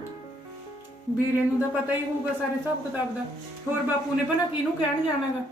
ਵੀਰੇ ਨੂੰ ਤਾਂ ਪਤਾ ਹੀ ਹੋਊਗਾ ਸਾਰੇ ਹਿਸਾਬ ਕਿਤਾਬ ਦਾ। ਹੋਰ ਬਾਪੂ ਨੇ ਭਲਾ ਕਿਹਨੂੰ ਕਹਿਣ ਜਾਣਾਗਾ?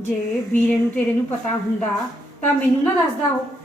ਜੇ ਵੀਰੇ ਨੂੰ ਤੇਰੇ ਨੂੰ ਪਤਾ ਹੁੰਦਾ ਤਾਂ ਮੈਨੂੰ ਨਾ ਦੱਸਦਾ ਉਹ।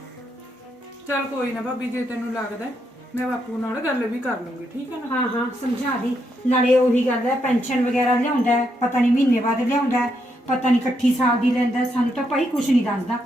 ਚੱਲ ਕੋਈ ਨਾ ਭਾਬੀ ਜੇ ਤੈਨੂੰ ਲੱਗਦਾ ਹੈ, ਮੈਂ ਬਾਪੂ ਨਾਲ ਗੱਲ ਵੀ ਕਰ ਲੂੰਗੀ ਠੀਕ ਹੈ ਨਾ? ਹਾਂ ਹਾਂ ਸਮਝਾ ਦੀ। ਨਾਲੇ ਉਹੀ ਗੱਲ ਹੈ ਪੈਨਸ਼ਨ ਵਗੈਰਾ ਲਿਆਉਂਦਾ ਹੈ, ਪਤਾ ਨਹੀਂ ਮਹੀਨੇ ਬਾਅਦ ਲਿਆਉਂਦਾ ਹੈ, ਪਤਾ ਨਹੀਂ ਇਕੱਠੀ ਸਾਲ ਦੀ ਲੈਂਦਾ ਹੈ, ਸਾਨੂੰ ਤਾਂ ਭਾਈ ਕੁਝ ਨਹੀਂ ਦੱਸਦਾ।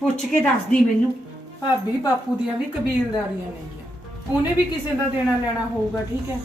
ਪੁੱਛ ਕੇ ਦੱਸਦੀ ਮੈਨੂੰ। ਭਾਬੀ ਬਾਪੂ ਦੀਆਂ ਵੀ ਕਬੀਲਦਾਰੀਆਂ ਨੇਗੀਆਂ ਉਹਨੇ ਵੀ ਕਿਸੇ ਦਾ ਦੇਣਾ ਲੈਣਾ ਹੋਊਗਾ ਠੀਕ ਹੈ?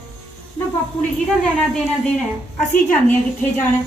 ਨਾ ਬਾਪੂ ਨੇ ਕਿਹਦਾ ਲੈਣਾ ਦੇਣਾ ਦੇਣਾ ਹੈ? ਅਸੀਂ ਜਾਣਦੇ ਹਾਂ ਕਿੱਥੇ ਜਾਣਾ ਹੈ।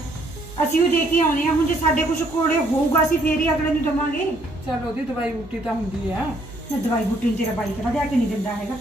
ਅਸੀਂ ਉਹ ਦੇ ਕੇ ਆਉਣੇ ਆ ਹੁਣ ਜੇ ਸਾਡੇ ਕੁਝ ਕੋਲੇ ਹੋਊਗਾ ਅਸੀਂ ਫੇਰ ਹੀ ਅਗਲੇ ਨੂੰ ਦਵਾਂਗੇ। ਚਲ ਉਹਦੀ ਦਵਾਈ ਬੂਟੀ ਤਾਂ ਹੁੰਦੀ ਹੈ। ਨਾ ਦਵਾਈ ਬੂਟੀ ਨੂੰ ਤੇਰਾ ਬਾਈ ਕਿਹੜਾ ਲਿਆ ਕੇ ਨਹੀਂ ਦਿੰਦਾ ਹੈਗਾ।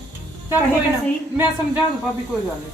ਚਲ ਕੋਈ ਨਾ ਸਹੀ। ਮੈਂ ਸਮਝਾ ਦੂ ਭਾਬੀ ਕੋਈ ਗੱਲ ਨਹੀਂ।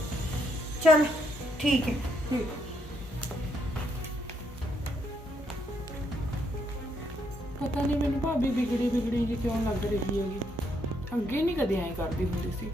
ਚਲ ਠੀਕ ਹੈ। ਠੀਕ। ਪਤਾ ਨਹੀਂ ਮੈਨੂੰ ਭਾਬੀ ਵਿਗੜੀ ਵਿਗੜੀ ਜੀ ਕਿਉਂ ਲੱਗ ਰਹੀ ਹੈਗੀ। ਅੱਗੇ ਨਹੀਂ ਕਦੇ ਐਂ ਕਰਦੀ ਹੁੰਦੀ ਸੀ।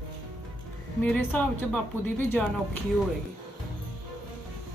ਮੇਰੇ ਹਿਸਾਬ 'ਚ ਬਾਪੂ ਦੀ ਵੀ ਜਾਨ ਔਖੀ ਹੋਏਗੀ।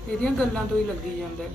ਇਹਦੀਆਂ ਗੱਲਾਂ ਤੋਂ ਹੀ ਲੱਗੀ ਜਾਂਦਾ ਹੈ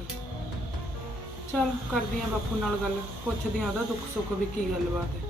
ਚਲ ਕਰਦੀ ਆ ਬਾਪੂ ਨਾਲ ਗੱਲ। ਪੁੱਛਦੀ ਆ ਉਹਦਾ ਦੁੱਖ ਸੁੱਖ ਵੀ ਕੀ ਗੱਲਬਾਤ ਹੈ ਹੈਂ,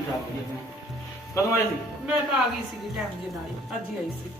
ਠੀਕ ਠਾਕ ਵਧੀਆ। ਕਦੋਂ ਆਏ ਸੀ? ਮੈਂ ਤਾਂ ਆ ਗਈ ਸੀਗੀ ਟਾਈਮ ਦੇ ਨਾਲ ਹੀ ਅੱਜ ਹੀ ਆਈ ਸੀ।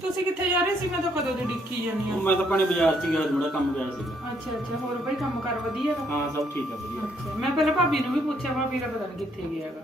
ਤੁਸੀਂ ਕਿੱਥੇ ਜਾ ਰਹੇ ਸੀ? ਮੈਂ ਤਾਂ ਕਦੋਂ ਦੀ ਡਿੱਕੀ ਜਾਨੀ ਆ ਮੈਂ ਤਾਂ ਆਪਣੇ ਬਾਜ਼ਾਰ 'ਚ ਗਿਆ ਥੋੜਾ ਕੰਮ ਪਿਆ ਸੀਗਾ। ਅੱਛਾ ਅੱਛਾ ਹੋਰ ਬਈ ਕੰਮ ਕਰ ਵਧੀਆ ਵਾ? ਹਾਂ ਸਭ ਠੀਕ ਆ ਵਧੀਆ। ਅੱਛਾ ਮੈਂ ਪਹਿਲਾਂ ਭਾਬੀ ਨੂੰ ਵੀ ਪੁੱਛਿਆ ਭਾਬੀ ਦਾ ਪਤਾ ਨਹੀਂ ਕਿੱਥੇ ਗਿਆ ਹੈਗਾ।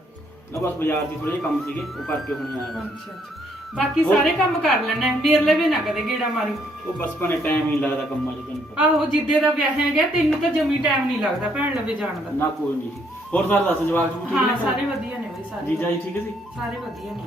ਨਾ ਬਸ ਬਾਜ਼ਾਰ 'ਚ ਥੋੜੇ ਜਿਹੇ ਕੰਮ ਸੀਗੇ ਉਹ ਕਰਕੇ ਹੁਣ ਆਇਆ। ਅੱਛਾ ਅੱਛਾ। ਬਾਕੀ ਸਾਰੇ ਕੰਮ ਕਰ ਲੈਣਾ ਮੇਰਲੇ ਵੀ ਨਾ ਕਦੇ ਗੇੜਾ ਮਾਰੀ। ਉਹ ਬਸ ਭਾਣੇ ਟਾਈਮ ਹੀ ਲੱਗਦਾ ਕੰਮਾਂ 'ਚ ਤੈਨੂੰ ਪਤਾ। ਆਹੋ ਜਿੱਦੇ ਦਾ ਵਿਆਹ ਹੈ ਗਿਆ ਤੈਨੂੰ ਤਾਂ ਜਮੀ ਟਾਈਮ ਨਹੀਂ ਲੱਗਦਾ ਭੈਣ ਲਵੇ ਜਾਣ ਦਾ। ਨਾ ਕੋਈ ਨਹੀਂ ਹੋਰ ਸਾਰੇ ਦੱਸ ਜਵਾਬ ਜੀ ਠੀਕ ਹਾਂ ਨੇ ਸਾਰੇ ਵਧੀਆ ਨੇ ਬਈ ਸਾਰੇ ਜੀਜਾ ਜੀ ਠੀਕ ਸੀ? ਸਾਰੇ ਵਧੀਆ ਨੇ।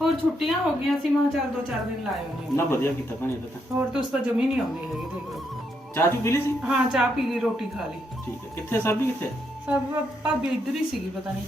ਹੋਰ ਛੁੱਟੀਆਂ ਹੋ ਗਈਆਂ ਸੀ ਮੈਂ ਕਿਹਾ ਚੱਲ ਦੋ ਚਾਰ ਦਿਨ ਲਾਏ ਹੋਣੇ ਨਾ ਵਧੀਆ ਕੀਤਾ ਭਾਣੇ ਤਾਂ ਹੋਰ ਤੁਸੀਂ ਤਾਂ ਜਮੀ ਨਹੀਂ ਆਉਂਦੇ ਹੈਗੇ ਦੇਖ ਚਾਹ ਚੂ ਪੀ ਲਈ ਸੀ? ਹਾਂ ਚਾਹ ਪੀ ਲਈ ਰੋਟੀ ਖਾ ਲਈ। ਠੀਕ ਹੈ। ਕਿੱਥੇ ਸਭ ਵੀ ਕਿੱਥੇ? ਸਭ ਭਾਬੀ ਇੱਧਰ ਹੀ ਸੀਗੀ ਪਤਾ ਨਹੀਂ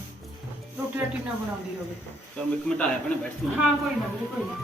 ਰੋਟੀ ਰਾਟੀ ਨਾ ਬਣਾਉਂਦੀ ਹੋਵੇ। ਚਲ ਇੱਕ ਮਿੰਟ ਆਇਆ ਭਾਣੇ ਬੈਠ ਤੂੰ। ਹਾਂ ਕੋਈ ਨਾ ਵੀਰੇ ਕੋਈ ਨਾ।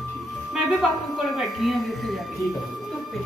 ਮੈਂ ਵੀ ਬਾਪੂ ਕੋਲ ਬੈਠੀ ਆਂ ਉੱਥੇ ਜਾ ਕੇ। ਠੀਕ ਆ ਧੁੱਪੇ।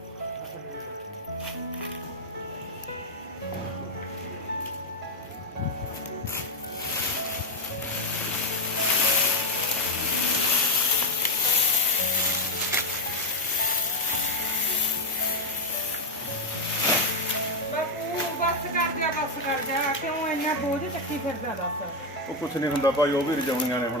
ਬੋਝ ਚੱਕੀ ਫਿਰਦਾ ਦੱਸ। ਉਹ ਕੁਛ ਨਹੀਂ ਹੁੰਦਾ ਭਾਈ ਉਹ ਵੀ ਰਜਾਉਣੀਆਂ ਨੇ ਹੁਣ।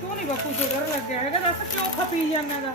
ਤੂੰ ਨਹੀਂ ਬਾਪੂ ਸ਼ੁਗਰ ਲੱਗਿਆ ਹੈਗਾ ਦੱਸ ਕਿਉਂ ਖਪੀ ਜਾਂਦਾਗਾ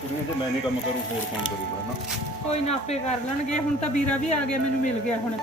ਕੁੜੀਆਂ ਜੇ ਮੈਂ ਨਹੀਂ ਕੰਮ ਕਰੂ ਹੋਰ ਕੌਣ ਕਰੂਗਾ ਨਾ ਕੋਈ ਨਾ ਆਪੇ ਕਰ ਲੈਣਗੇ। ਹੁਣ ਤਾਂ ਵੀਰਾ ਵੀ ਆ ਗਿਆ ਮੈਨੂੰ ਮਿਲ ਗਿਆ ਹੁਣ।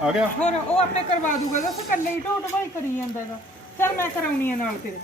ਆ ਗਿਆ? ਹੋਰ ਉਹ ਆਪੇ ਕਰਵਾ ਦੂਗਾ ਦੱਸ ਇਕੱਲੇ ਹੀ ਢੋਟ ਭਾਈ ਕਰੀ ਜਾਂਦਾ ਹੈਗਾ। ਚੱਲ ਮੈਂ ਕਰਾਉਣੀ ਆ ਨਾਲ ਤੇਰੇ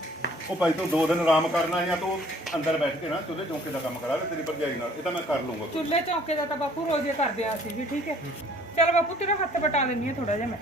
ਉਹ ਭਾਈ ਤੂੰ ਦੋ ਦਿਨ ਆਰਾਮ ਕਰਨਾ ਜਾਂ ਤੂੰ ਅੰਦਰ ਬੈਠ ਕੇ ਨਾ ਚੁੱਲ੍ਹੇ ਚੌਂਕੇ ਦਾ ਕੰਮ ਕਰਾ ਲੈ ਤੇਰੀ ਭਰਜਾਈ ਨਾਲ। ਇਹ ਤਾਂ ਮੈਂ ਕਰ ਲੂੰਗਾ ਚੁੱਲ੍ਹੇ ਚੌਕੇ ਦਾ ਤਾਂ ਬਾਪੂ ਰੋਜ਼ੇ ਕਰਦੇ ਆ ਸੀ ਜੀ ਠੀਕ ਹੈ? ਚੱਲ ਬਾਪੂ ਤੇਰਾ ਹੱਥ ਬਟਾ ਦਿੰਨੀ ਆ ਥੋੜਾ ਜਿਹਾ ਮੈਂ।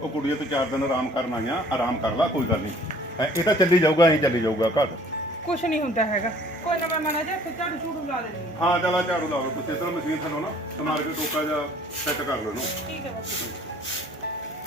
ਉਹ ਕੁੜੀਏ ਤੂੰ ਚਾਰ ਦਿਨ ਆਰਾਮ ਕਰਨ ਆਈਆਂ ਆਰਾਮ ਕਰ ਲੈ ਕੋਈ ਗੱਲ ਨਹੀਂ। ਹੈਂ, ਇਹ ਤਾਂ ਚੱਲੀ ਜਾਊਗਾ ਐਂ ਚੱਲੀ ਜਾਊਗਾ ਘਰ ਕੁਛ ਨਹੀਂ ਹੁੰਦਾ ਹੈਗਾ। ਕੋਈ ਨਾ ਮੈਂ ਮਨਾ ਜਾ ਫਿਰ ਝਾੜੂ ਝੂੜੂ ਲਾ ਦੇਣੀ ਹਾਂ। ਚਲਾ ਝਾੜੂ ਲਾ ਲਓ ਤੁਸੀਂ। ਇਧਰ ਮਸ਼ੀਨ ਥੱਲੋਂ ਨਾ ਸਮਾਰ ਕੇ ਟੋਕਾ ਜਾਂ ਸੈੱਟ ਕਰ ਲਓ ਇਹਨੂੰ। ਠੀਕ ਹੈ ਬਾਪੂ।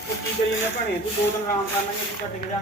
ਉਹ ਕੀ ਕਰੀ ਜਾਂਦੇ ਭਾਣੇ ਤੂੰ ਦੋ ਦਿਨ ਆਰਾਮ ਕਰਨਾ ਜਾਂ ਤੂੰ ਕੇ ਜਾ।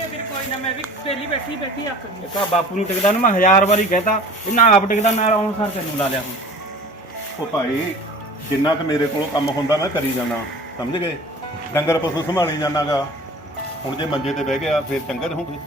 ਤੇ ਫਿਰ ਕੋਈ ਨਾ ਮੈਂ ਵੀ ਪਹਿਲੀ ਬੈਠੀ ਬੈਠੀ ਅੱਕ ਗਈ ਇੱਕ ਆ ਬਾਪੂ ਨੂੰ ਟਿਕਦਾ ਨੂੰ ਮੈਂ ਹਜ਼ਾਰ ਵਾਰੀ ਕਹਿਤਾ ਇਹਨਾਂ ਆਪ ਟਿਕਦਾ ਨਾਲ ਆਉਣ ਸਾਰ ਤੈਨੂੰ ਲਾ ਲਿਆ ਹੁਣ। ਉਹ ਭਾਈ ਜਿੰਨਾ ਕੁ ਮੇਰੇ ਕੋਲੋਂ ਕੰਮ ਹੁੰਦਾ ਮੈਂ ਕਰੀ ਜਾਣਾ ਸਮਝ ਗਏ? ਡੰਗਰ ਪਸ਼ੂ ਸੰਭਾਲੀ ਜਾਣਾਗਾ ਹੁਣ ਜੇ ਮੰਜੇ ਤੇ ਬਹਿ ਗਿਆ ਫਿਰ ਚੰਗਾ ਰਹੂਗੇ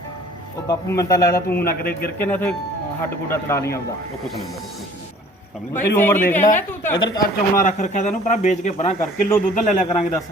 ਉਹ ਬਾਪੂ ਮੈਨੂੰ ਤਾਂ ਲੱਗਦਾ ਤੂੰ ਨਾ ਕਿਤੇ ਗਿਰ ਕੇ ਨਾ ਤੇ ਹੱਡ ਗੋਡਾ ਤੜਾ ਲਈ ਆਉਦਾ ਉਹ ਕੁਛ ਨਹੀਂ ਹੁੰਦਾ ਕੁਛ ਨਹੀਂ ਹੁੰਦਾ। ਸਮਝ ਗਏ? ਤੇਰੀ ਉਮਰ ਦੇਖ ਲੈ। ਇਧਰ ਤਾਂ ਚੌਣਾ ਰੱਖ ਰੱਖਿਆ ਤੈਨੂੰ ਪਰਾਂ ਵੇਚ ਕੇ ਪਰਾਂ ਕਰ ਕਿਲੋ ਦੁੱਧ ਲੈ ਲਿਆ ਕਰਾਂਗੇ ਦੱਸ।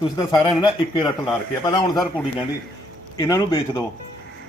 ਤੁਸੀਂ ਤਾਂ ਸਾਰਿਆਂ ਨੇ ਨਾ ਇੱਕੇ ਰੱਟ ਲਾ ਰੱਖਿਆ ਪਹਿਲਾਂ ਹੁਣ ਸਰ ਕੁੜੀ ਕਹਿੰਦੀ ਇਹਨਾਂ ਨੂੰ ਵੇਚ ਦਿਓ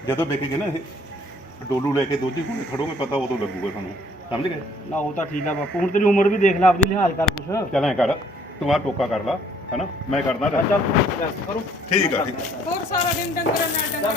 ਜਦੋਂ ਵਿਕੇਗੇ ਨਾ ਇਹ ਡੋਲੂ ਲੈ ਕੇ ਦੋਜੀ ਕੋਲੇ ਖੜੋਗੇ ਪਤਾ ਉਦੋਂ ਲੱਗੂਗਾ ਤੁਹਾਨੂੰ ਸਮਝ ਗਏ? ਨਾ ਉਹ ਤਾਂ ਠੀਕ ਆ ਬਾਪੂ ਹੁਣ ਤੇਰੀ ਉਮਰ ਵੀ ਦੇਖ ਲੈ ਆਪਦੀ ਲਿਹਾਜ਼ ਕਰ ਕੁਛ। ਚੱਲ ਐ ਕਰ ਤੂੰ ਆ ਟੋਕਾ ਕਰ ਲਾ ਹੈਨਾ? ਮੈਂ ਕਰਦਾ ਰੈਸਟ। ਚੱਲ ਰੈਸਟ ਕਰੋ। ਠੀਕ ਆ ਠੀਕ। ਹੋਰ ਸਾਰਾ ਦਿਨ ਡੰਗਰਾਂ ਨਾਲ ਡੰਗਰ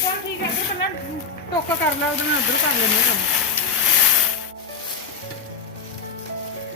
ਚੱਲ ਠੀਕ ਹੈ ਫਿਰ ਪਹਿਲਾਂ ਟੋਕਾ ਕਰ ਲਾ ਉਹਦੇ ਨਾਲ ਉੱਧਰ ਕਰ ਲੈਂਦੇ ਕੰਮ।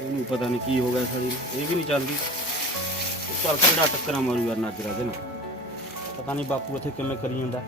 ਇਹਨੂੰ ਪਤਾ ਨਹੀਂ ਕੀ ਹੋ ਗਿਆ ਸਾਡੀ ਨੂੰ। ਇਹ ਵੀ ਨਹੀਂ ਚੱਲਦੀ। ਚੱਲ ਕਿਹੜਾ ਟੱਕਰਾਂ ਮਾਰੂ ਯਾਰ ਨਾਜਰਾ ਦੇ ਨਾਲ। ਪਤਾ ਨਹੀਂ ਬਾਪੂ ਇੱਥੇ ਕਿਵੇਂ ਕਰੀ ਜਾਂਦਾ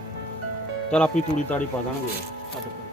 ਚੱਲ ਆਪੀ ਤੂੜੀ ਤਾੜੀ ਪਾ ਦਾਂਗੇ ਯਾਰ ਛੱਡ ਪਰੇ।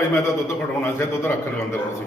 ਭਾਈ ਮੈਂ ਤਾਂ ਦੁੱਧ ਫੜਾਉਣਾ ਸੀ ਦੁੱਧ ਰੱਖ ਲਿਓ ਅੰਦਰ ਤੁਸੀਂ।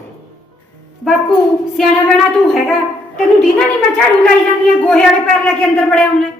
ਬਾਪੂ ਸਿਆਣਾ ਬਣਾ ਤੂੰ ਹੈਗਾ। ਤੈਨੂੰ ਦੀਨਾ ਨਹੀਂ ਮੈਂ ਝਾੜੂ ਲਾਈ ਜਾਂਦੀ ਆ ਗੋਹੇ ਵਾਲੇ ਪੈਰ ਲੈ ਕੇ ਅੰਦਰ ਵੜਿਆ ਹੁੰਨੇ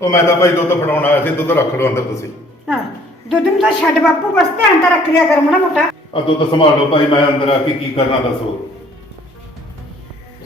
ਉਹ ਮੈਂ ਤਾਂ ਭਾਈ ਦੁੱਧ ਫੜਾਉਣ ਆਇਆ ਸੀ ਦੁੱਧ ਰੱਖ ਲਓ ਅੰਦਰ ਤੁਸੀਂ। ਹਾਂ ਦੁੱਧ ਨੂੰ ਤਾਂ ਛੱਡ ਬਾਪੂ ਬਸ ਧਿਆਨ ਤਾਂ ਰੱਖ ਲਿਆ ਕਰ ਮਾੜਾ ਮੋਟਾ। ਆ ਦੁੱਧ ਸੰਭਾਲ ਲਓ ਭਾਈ ਮੈਂ ਅੰਦਰ ਆ ਕੇ ਕੀ ਕਰਨਾ ਦੱਸੋ।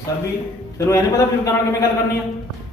ਸਾਬੀ ਤੈਨੂੰ ਐ ਨਹੀਂ ਪਤਾ ਬਜ਼ੁਰਗਾਂ ਨਾਲ ਕਿਵੇਂ ਗੱਲ ਕਰਨੀ ਆ?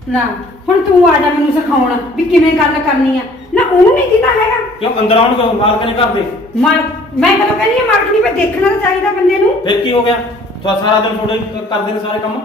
ਨਾ ਹੁਣ ਤੂੰ ਆ ਜਾ ਮੈਨੂੰ ਸਿਖਾਉਣ ਵੀ ਕਿਵੇਂ ਗੱਲ ਕਰਨੀ ਆ। ਨਾ ਉਹਨੂੰ ਨਹੀਂ ਦੀਨਾ ਹੈਗਾ। ਕਿਉਂ ਅੰਦਰ ਆਉਣ ਕਿਉਂ? ਮਾਲਕ ਨੇ ਘਰ ਦੇ ਮਾਰ ਮੈਂ ਕਦੋਂ ਕਹਿੰਦੀ ਆ ਮਾਰਕ ਨਹੀਂ ਮੈਂ ਦੇਖਣਾ ਤਾਂ ਚਾਹੀਦਾ ਬੰਦੇ ਨੂੰ। ਫਿਰ ਕੀ ਹੋ ਗਿਆ? ਤੁਹਾ ਸਾਰਾ ਦਿਨ ਕ- ਕਰਦੇ ਨੇ ਸਾਰੇ ਕੰਮ?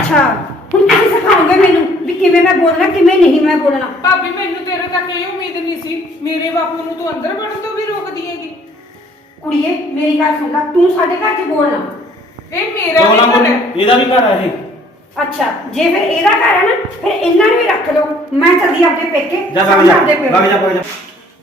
ਅੱਛਾ ਹੁਣ ਤੁਸੀਂ ਸਿਖਾਓਗੇ ਮੈਨੂੰ ਵੀ ਕਿਵੇਂ ਮੈਂ ਬੋਲਣਾ ਕਿਵੇਂ ਨਹੀਂ ਮੈਂ ਬੋਲਣਾ। ਭਾਬੀ ਮੈਨੂੰ ਤੇਰੇ ਤੱਕ ਇਹ ਉਮੀਦ ਨਹੀਂ ਸੀ। ਮੇਰੇ ਬਾਪੂ ਨੂੰ ਤੂੰ ਅੰਦਰ ਵੜਨ ਤੋਂ ਵੀ ਰੋਕਦੀ ਹੈਗੀ। ਕੁੜੀਏ ਮੇਰੀ ਗੱਲ ਸੁਣ ਲੈ ਤੂੰ ਸਾਡੇ ਘਰ 'ਚ ਬੋਲਣਾ ਇਹ ਮੇਰਾ ਵੀ ਘਰ? ਹੈ ਇਹਦਾ ਵੀ ਘਰ ਆ ਇਹ। ਅੱਛਾ ਜੇ ਫਿਰ ਇਹਦਾ ਘਰ ਹੈ ਨਾ ਫਿਰ ਇਹਨਾਂ ਨੂੰ ਵੀ ਰੱਖ ਲਓ ਮੈਂ ਚੱਲਦੀ ਆਪਦੇ ਪੇਕੇ ਜਾ ਸਭ ਵਗ ਜਾ ਆਪਦੇ ਪਿਓ। ਵਗ ਜਾ ਵਗ ਜਾ।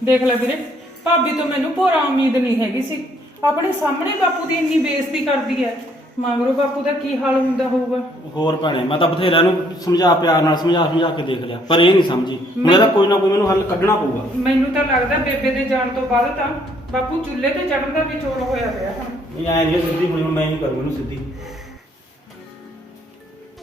ਦੇਖ ਲੈ ਵੀਰੇ ਭਾਬੀ ਤੋਂ ਮੈਨੂੰ ਭੋਰਾ ਉਮੀਦ ਨਹੀਂ ਹੈਗੀ ਸੀ। ਆਪਣੇ ਸਾਹਮਣੇ ਬਾਪੂ ਦੀ ਇੰਨੀ ਬੇਇੱਜ਼ਤੀ ਕਰਦੀ ਹੈ। ਮਗਰੋਂ ਬਾਪੂ ਦਾ ਕੀ ਹਾਲ ਹੁੰਦਾ ਹੋਊਗਾ? ਹੋਰ ਭੈਣੇ ਮੈਂ ਤਾਂ ਬਥੇਰਾ ਨੂੰ ਸਮਝਾ ਪਿਆਰ ਨਾਲ ਸਮਝਾ ਸਮਝਾ ਕੇ ਦੇਖ ਲਿਆ ਪਰ ਇਹ ਨਹੀਂ ਸਮਝੀ। ਹੁਣ ਇਹਦਾ ਕੋਈ ਨਾ ਕੋਈ ਮੈਨੂੰ ਹੱਲ ਕੱਢਣਾ ਪਊਗਾ। ਮੈਨੂੰ ਤਾਂ ਲੱਗਦਾ ਬੇਬੇ ਦੇ ਜਾਣ ਤੋਂ ਬਾਅਦ ਤਾਂ ਬਾਪੂ ਚੁੱਲ੍ਹੇ ਤੇ ਚੜਨ ਦਾ ਵੀ ਚੋਰ ਹੋਇਆ ਪਿਆ ਹੁਣ। ਇਹ ਐ ਨਹੀਂ ਸਿੱਧੀ ਹੋਣੀ ਹੁਣ ਮੈਂ ਨਹੀਂ ਕਰੂੰ ਇਹਨੂੰ ਸਿੱਧੀ।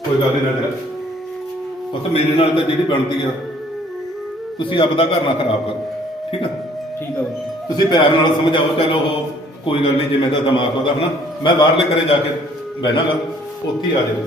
ਕੋਈ ਗੱਲ ਨਹੀਂ ਨਾ ਉਹ ਤਾਂ ਮੇਰੇ ਨਾਲ ਤਾਂ ਜਿਹੜੀ ਬਣਦੀ ਆ ਤੁਸੀਂ ਆਪਦਾ ਘਰ ਨਾ ਖਰਾਬ ਕਰੋ ਠੀਕ ਆ? ਠੀਕ ਆ ਬਾਈ ਤੁਸੀਂ ਪਿਆਰ ਨਾਲ ਸਮਝਾਓ ਚਲੋ ਉਹ ਕੋਈ ਗੱਲ ਨਹੀਂ ਜਿਵੇਂ ਦਾ ਦਿਮਾਗ ਉਹਦਾ ਹਨਾ? ਮੈਂ ਬਾਹਰਲੇ ਘਰੇ ਜਾ ਕੇ ਬਹਿਣਾਗਾ ਉੱਥੇ ਹੀ ਆ ਜਾਓ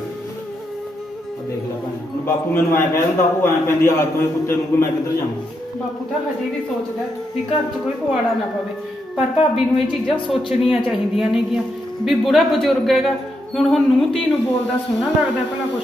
ਆ ਦੇਖ ਲੈ ਭੈਣੇ ਹੁਣ ਬਾਪੂ ਮੈਨੂੰ ਐ ਕਹਿ ਦਿੰਦਾ ਉਹ ਐ ਪੈਂਦੀ ਆ ਤੋਏ ਕੁੱਤੇ ਨੂੰ ਮੈਂ ਕਿੱਧਰ ਜਾਵਾਂ? ਬਾਪੂ ਤਾਂ ਹਜੇ ਵੀ ਸੋਚਦਾ ਵੀ ਘਰ 'ਚ ਕੋਈ ਕੁਆੜਾ ਨਾ ਪਵੇ। ਪਰ ਭਾਬੀ ਨੂੰ ਇਹ ਚੀਜ਼ਾਂ ਸੋਚਣੀਆਂ ਚਾਹੀਦੀਆਂ ਨੇਗੀਆਂ ਵੀ ਬੁੜਾ ਬਜ਼ੁਰਗ ਹੈਗਾ ਹੁਣ ਹੁਣ ਨੂੰ ਧੀ ਨੂੰ ਬੋਲਦਾ ਸੋਹਣਾ ਲੱਗਦਾ ਭਲਾ ਕੁਛ।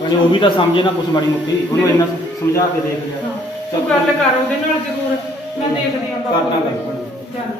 ਭੈਣੇ ਉਹ ਵੀ ਤਾਂ ਸਮਝੇ ਨਾ ਕੁਛ ਮਾੜੀ ਮੁੱਟੀ ਉਹਨੂੰ ਇੰਨਾ ਸਮਝਾ ਕੇ ਦੇਖ ਲਿਆ। ਤੂੰ ਗੱਲ ਕਰ ਉਹਦੇ ਨਾਲ ਜ਼ਰੂਰ ਮੈਂ ਦੇਖਦੀ ਆ ਬਾਪੂ ਕਰਦਾ ਗੱਲ। ਚੱਲ।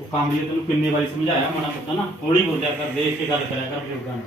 ਉਹ ਕਾਮੜੀ ਤੈਨੂੰ ਕਿੰਨੇ ਵਾਰੀ ਸਮਝਾਇਆ ਮਾੜਾ ਮੋਟਾ ਨਾ ਹੌਲੀ ਬੋਲਿਆ ਕਰ ਦੇਖ ਕੇ ਗੱਲ ਕਰਿਆ ਕਰ ਬਜ਼ੁਰਗਾਂ ਨਾਲ।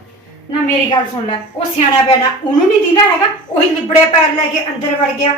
ਨਾ ਮੇਰੀ ਗੱਲ ਸੁਣ ਲੈ ਉਹ ਸਿਆਣਾ ਪੈਣਾ ਉਹਨੂੰ ਨਹੀਂ ਦੀਨਾ ਹੈਗਾ ਉਹੀ ਲਿਬੜੇ ਪੈਰ ਲੈ ਕੇ ਅੰਦਰ ਵੜ ਗਿਆ।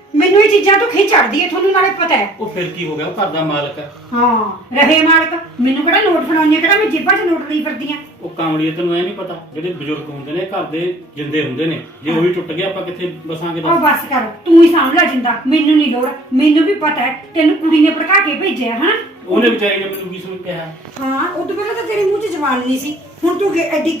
ਮੈਨੂੰ ਇਹ ਚੀਜ਼ਾਂ ਤੋਂ ਖਿੱਚ ਚੜਦੀ ਹੈ ਤੁਹਾਨੂੰ ਨਾਲੇ ਪਤਾ ਹੈ ਉਹ ਫਿਰ ਕੀ ਹੋ ਗਿਆ? ਉਹ ਘਰ ਦਾ ਮਾਲਕ ਹੈ ਹਾਂ ਰਹੇ ਮਾਲਕ। ਮੈਨੂੰ ਕਿਹੜਾ ਨੋਟ ਫੜਾਉਣੀ ਕਿਹੜਾ ਮੈਂ ਜੇਬਾਂ 'ਚ ਨੋਟ ਲਈ ਫਿਰਦੀ ਆ? ਉਹ ਕਾਮੜੀ ਤੈਨੂੰ ਐ ਨਹੀਂ ਪਤਾ ਜਿਹੜੇ ਬਜ਼ੁਰਗ ਹੁੰਦੇ ਨੇ ਘਰ ਦੇ ਜਿੰਦੇ ਹੁੰਦੇ ਨੇ ਜੇ ਉਹ ਵੀ ਟੁੱਟ ਗਿਆ ਆਪਾਂ ਕਿੱਥੇ ਬਸਾਂਗੇ ਉਹ ਦੱਸ ਬਸ ਕਰ ਤੂੰ ਹੀ ਸਾਂਭ ਲੈ ਜਿੰਦਾ ਮੈਨੂੰ ਨਹੀਂ ਲੋੜ ਮੈਨੂੰ ਵੀ ਪਤਾ ਹੈ ਤੈਨੂੰ ਕੁੜੀ ਨੇ ਭੜਕਾ ਕੇ ਭੇਜਿਆ ਹਨਾ? ਉਹਨੇ ਵਿਚਾਰੀ ਨੇ ਮੈਨੂੰ ਕੀ ਸਮਝ ਕਿਹਾ? ਹਾਂ ਉਦੋਂ ਪਹਿਲਾਂ ਤਾਂ ਤੇਰੇ ਮੂੰਹ 'ਚ ਜ਼ਬਾਨ ਨਹੀਂ ਸੀ ਹੁਣ ਤੂੰ ਗੇ- ਐਡੀ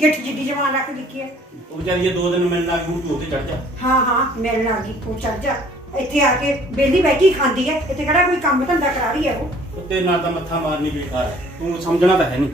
ਗਿੱਠ ਜਿੱਡੀ ਜ਼ਬਾਨ ਰੱਖ ਦਿੱਤੀ ਹੈ ਉਹ ਵਿਚਾਰੀ ਜੇ ਦੋ ਦਿਨ ਮਿਲਣ ਲੱਗ ਗਈ ਤੂੰ ਉੱਥੇ ਚੜ ਜਾ। ਹਾਂ ਹਾਂ ਮਿਲਣ ਆ ਗਈ ਉਹ ਚੱਲ ਜਾ। ਇੱਥੇ ਆ ਕੇ ਬੇਲੀ ਬੈਠੀ ਖਾਂਦੀ ਹੈ ਇੱਥੇ ਕਿਹੜਾ ਕੋਈ ਕੰਮ ਧੰਦਾ ਕਰਾ ਰਹੀ ਹੈ ਉਹ? ਉੱਤੇ ਨਾਲ ਤਾਂ ਮੱਥਾ ਮਾਰਨੀ ਬੇਕਾਰ ਹੈ। ਤੂੰ ਸਮਝਣਾ ਤਾਂ ਹੈ ਨਹੀਂ।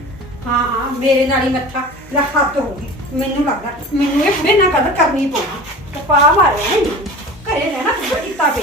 ਹਾਂ ਹਾਂ ਮੇਰੇ ਨਾਲ ਹੀ ਮੱਥਾ ਲੈ ਹੱਥ ਹੋ ਗਈ। ਮੈਨੂੰ ਲੱਗਦਾ ਮੈਨੂੰ ਇਹ ਬੁੜੇ ਨਾਲ ਗੱਲ ਕਰਨੀ ਪਊਗੀ। ਕਪਾ ਮਾਰਿਆ ਨਹੀਂ ਘਰੇ ਰਹਿਣਾ ਕੀਤਾ ਪਏ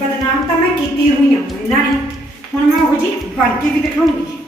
ਬਦਨਾਮ ਤਾਂ ਮੈਂ ਕੀਤੀ ਹੋਈ ਹਾਂ ਇਹਨਾਂ ਨੇ। ਹੁਣ ਮੈਂ ਉਹ ਜੀ ਬਣ ਕੇ ਵੀ ਦਿਖਾਉਂਗੀ।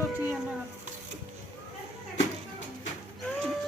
ਸੋਚੀ ਜਾਂਦਾ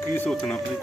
ਕੀ ਸੋਚਣਾ ਆਪਣੀ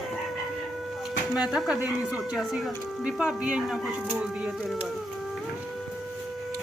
ਮੈਂ ਤਾਂ ਕਦੇ ਨਹੀਂ ਸੋਚਿਆ ਸੀਗਾ ਵੀ ਭਾਬੀ ਇੰਨਾ ਕੁਝ ਬੋਲਦੀ ਹੈ ਤੇਰੇ ਬਾਰੇ।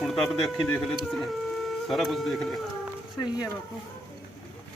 ਹੁਣ ਤਾਂ ਆਪਣੀ ਅੱਖੀਂ ਦੇਖ ਲਿਆ ਤੁਸੀਂ। ਸਾਰਾ ਕੁਝ ਦੇਖ ਲਿਆ। ਸਹੀ ਹੈ ਬਾਪੂ।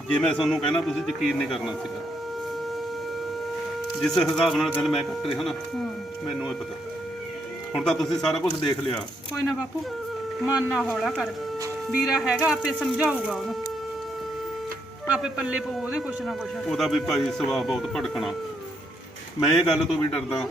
ਜੇ ਮੈਂ ਤੁਹਾਨੂੰ ਕਹਿਣਾ ਤੁਸੀਂ ਯਕੀਨ ਨਹੀਂ ਕਰਨਾ ਸੀਗਾ। ਜਿਸ ਹਿਸਾਬ ਨਾਲ ਦਿਲ ਮੈਂ ਕੱਟ ਰਿਹਾ ਨਾ ਹੂੰ। ਮੈਨੂੰ ਇਹ ਪਤਾ। ਹੁਣ ਤਾਂ ਤੁਸੀਂ ਸਾਰਾ ਕੁਝ ਦੇਖ ਲਿਆ। ਕੋਈ ਨਾ ਬਾਪੂ ਮਨ ਨਾ ਹੌਲਾ ਕਰ। ਵੀਰਾ ਹੈਗਾ ਆਪੇ ਸਮਝਾਊਗਾ ਉਹਨੂੰ। ਆਪੇ ਪੱਲੇ ਪਊ ਉਹਦੇ ਕੁਛ ਨਾ ਕੁਛ। ਉਹਦਾ ਵੀ ਭਾਈ ਸੁਭਾਅ ਬਹੁਤ ਭੜਕਣਾ। ਮੈਂ ਇਹ ਗੱਲ ਤੋਂ ਵੀ ਡਰਦਾ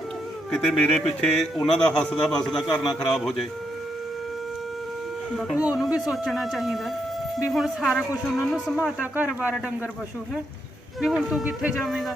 ਕਿਤੇ ਮੇਰੇ ਪਿੱਛੇ ਉਹਨਾਂ ਦਾ ਹੱਸਦਾ ਬਸਦਾ ਘਰ ਨਾ ਖਰਾਬ ਹੋ ਜਾਏ। ਬਾਪੂ ਉਹਨੂੰ ਵੀ ਸੋਚਣਾ ਚਾਹੀਦਾ ਵੀ ਹੁਣ ਸਾਰਾ ਕੁਝ ਉਹਨਾਂ ਨੂੰ ਸੰਭਾਤਾ ਘਰ-ਬਾਰ ਡੰਗਰ ਪਸ਼ੂ ਹੈ? ਵੀ ਹੁਣ ਤੂੰ ਕਿੱਥੇ ਜਾਵੇਂਗਾ?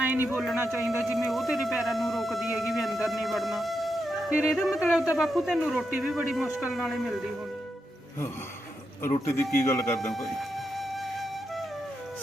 ਐ ਨਹੀਂ ਬੋਲਣਾ ਚਾਹੀਦਾ ਜਿਵੇਂ ਉਹ ਤੇਰੇ ਪੈਰਾਂ ਨੂੰ ਰੋਕਦੀ ਹੈਗੀ ਵੀ ਅੰਦਰ ਨਹੀਂ ਵੜਨਾ। ਫਿਰ ਇਹਦਾ ਮਤਲਬ ਤਾਂ ਬਾਪੂ ਤੈਨੂੰ ਰੋਟੀ ਵੀ ਬੜੀ ਮੁਸ਼ਕਲ ਨਾਲੇ ਮਿਲਦੀ ਹੋਣੀ। ਰੋਟੀ ਦੀ ਕੀ ਗੱਲ ਕਰਦਾ ਭਾਈ?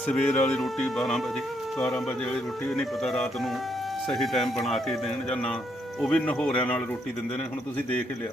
ਸਵੇਰ ਵਾਲੀ ਰੋਟੀ 12 ਵਜੇ 12 ਵਜੇ ਵਾਲੀ ਰੋਟੀ ਨਹੀਂ ਪਤਾ ਰਾਤ ਨੂੰ ਸਹੀ ਟਾਈਮ ਬਣਾ ਕੇ ਦੇਣ ਜਾਂ ਨਾ। ਉਹ ਵੀ ਨਹੋਰਿਆਂ ਨਾਲ ਰੋਟੀ ਦਿੰਦੇ ਨੇ ਹੁਣ ਤੁਸੀਂ ਦੇਖ ਹੀ ਲਿਆ।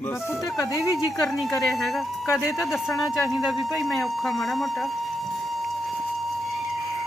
ਬਸ। ਬਾਪੂ ਤੇ ਕਦੇ ਵੀ ਜ਼ਿਕਰ ਨਹੀਂ ਕਰਿਆ ਹੈਗਾ। ਕਦੇ ਤਾਂ ਦੱਸਣਾ ਚਾਹੀਦਾ ਵੀ ਭਾਈ ਮੈਂ ਔਖਾ ਮਾੜਾ ਮੋਟਾ।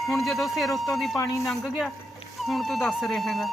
ਹੁਣ ਜਦੋਂ ਸਿਰ ਉੱਤੋਂ ਦੀ ਪਾਣੀ ਲੰਘ ਗਿਆ ਹੁਣ ਤੂੰ ਦੱਸ ਰਿਹਾ ਹੈਗਾ।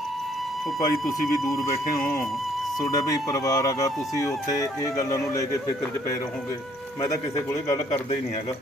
ਉਹ ਭਾਈ ਤੁਸੀਂ ਵੀ ਦੂਰ ਬੈਠੇ ਹੋ। ਤੁਹਾਡਾ ਵੀ ਪਰਿਵਾਰ ਹੈਗਾ ਤੁਸੀਂ ਉੱਥੇ ਇਹ ਗੱਲਾਂ ਨੂੰ ਲੈ ਕੇ ਫਿਕਰ 'ਚ ਪਏ ਰਹੋਗੇ। ਮੈਂ ਤਾਂ ਕਿਸੇ ਕੋਲੇ ਗੱਲ ਕਰਦਾ ਹੀ ਨਹੀਂ ਹੈਗਾ।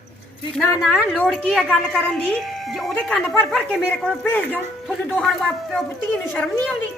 ਨਾ ਨਾ ਲੋੜ ਕੀ ਹੈ ਗੱਲ ਕਰਨ ਦੀ? ਜੇ ਉਹਦੇ ਕੰਨ ਭਰ ਭਰ ਕੇ ਮੇਰੇ ਕੋਲ ਭੇਜ ਦਿਓ ਤੁਹਾਨੂੰ ਦੋਹਾਂ ਨੂੰ ਪਿਓ ਪੁੱਤੀ ਨੂੰ ਸ਼ਰਮ ਨਹੀਂ ਆਉਂਦੀ?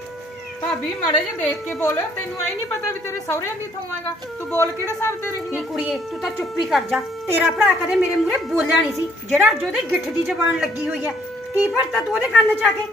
ਭਾਬੀ ਮਾੜੇ ਜਿਹਾ ਦੇਖ ਕੇ ਬੋਲ। ਤੈਨੂੰ ਐ ਨਹੀਂ ਪਤਾ ਵੀ ਤੇਰੇ ਸਹੁਰਿਆਂ ਦੀ ਥਾਂ ਹੈਗਾ। ਤੂੰ ਬੋਲ ਕਿਹੜੇ ਹਿਸਾਬ ਤੇ ਰਹੀ ਕੁੜੀਏ ਤੂੰ ਤਾਂ ਚੁੱਪ ਹੀ ਕਰ ਜਾ। ਤੇਰਾ ਭਰਾ ਕਦੇ ਮੇਰੇ ਮੂਹਰੇ ਬੋਲਿਆ ਨਹੀਂ ਸੀ ਜਿਹੜਾ ਅੱਜ ਉਹਦੇ ਗਿੱਠ ਦੀ ਜ਼ਬਾਨ ਲੱਗੀ ਹੋਈ ਹੈ। ਕੀ ਭਰਤਾ ਤੂੰ ਉਹਦੇ ਕੰਨ ਚ ਆ ਕੇ?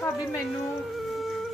ਭਾਬੀ ਮੈਨੂੰ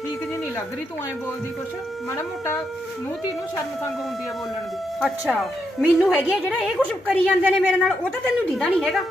ਠੀਕ ਜੀ ਨਹੀਂ ਲੱਗ ਰਹੀ ਤੂੰ ਐ ਬੋਲਦੀ ਕੁਛ। ਮਾੜਾ ਮੋਟਾ ਮੂੰਹ ਤੀ ਨੂੰ ਸ਼ਰਮ ਸੰਗ ਹੁੰਦੀ ਆ ਬੋਲਣ ਦੀ। ਅੱਛਾ ਮੈਨੂੰ ਹੈਗੀ ਆ ਜਿਹੜਾ ਇਹ ਕੁਝ ਕਰੀ ਜਾਂਦੇ ਨੇ ਮੇਰੇ ਨਾਲ ਉਹ ਤਾਂ ਤੈਨੂੰ ਦਿੰਦਾ ਨਹੀਂ ਹੈਗਾ।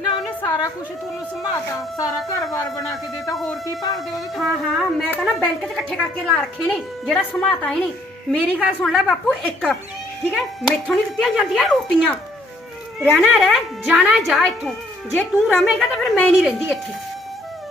ਨਾ ਉਹਨੇ ਸਾਰਾ ਕੁਝ ਤੁਹਾਨੂੰ ਸੰਭਾਤਾ ਸਾਰਾ ਘਰ-ਬਾਰ ਬਣਾ ਕੇ ਦੇਤਾ ਹੋਰ ਕੀ ਭਾਲਦੇ ਉਹਦੇ ਤੋਂ? ਹਾਂ ਹਾਂ ਮੈਂ ਤਾਂ ਨਾ ਬੈਂਕ 'ਚ ਇਕੱਠੇ ਕਰਕੇ ਲਾ ਰੱਖੇ ਨੇ ਜਿਹੜਾ ਸਮਾਤਾ ਇਹਨੇ। ਮੇਰੀ ਗੱਲ ਸੁਣ ਲੈ ਬਾਪੂ ਇੱਕ ਠੀਕ ਹੈ ਮੈਥੋਂ ਨਹੀਂ ਦਿੱਤੀਆਂ ਜਾਂਦੀਆਂ ਰੋਟੀਆਂ। ਰਹਿਣਾ ਰਹਿ ਜਾਣਾ ਜਾ ਇੱਥੋਂ। ਜੇ ਤੂੰ ਰਵੇਂਗਾ ਤਾਂ ਫਿਰ ਮੈਂ ਨਹੀਂ ਰਹਿੰਦੀ ਇੱਥੇ।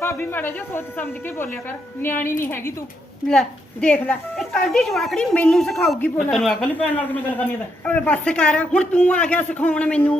ਭਾਬੀ ਮਾੜਾ ਜਿਹਾ ਸੋਚ ਸਮਝ ਕੇ ਬੋਲਿਆ ਕਰ ਨਿਆਣੀ ਨਹੀਂ ਹੈਗੀ ਤੂੰ। ਲੈ ਦੇਖ ਲੈ ਇਹ ਕੱਲ ਦੀ ਜਵਾਕੜੀ ਮੈਨੂੰ ਸਿਖਾਊਗੀ ਬੋਲਣਾ ਤੈਨੂੰ ਅਕਲ ਨਹੀਂ ਪੈਣ ਨਾਲ ਕਿਵੇਂ ਗੱਲ ਕਰਨੀ ਹੈ ਓਏ ਬੱਸ ਕਰ ਹੁਣ ਤੂੰ ਆ ਗਿਆ ਸਿਖਾਉਣ ਮੈਨੂੰ।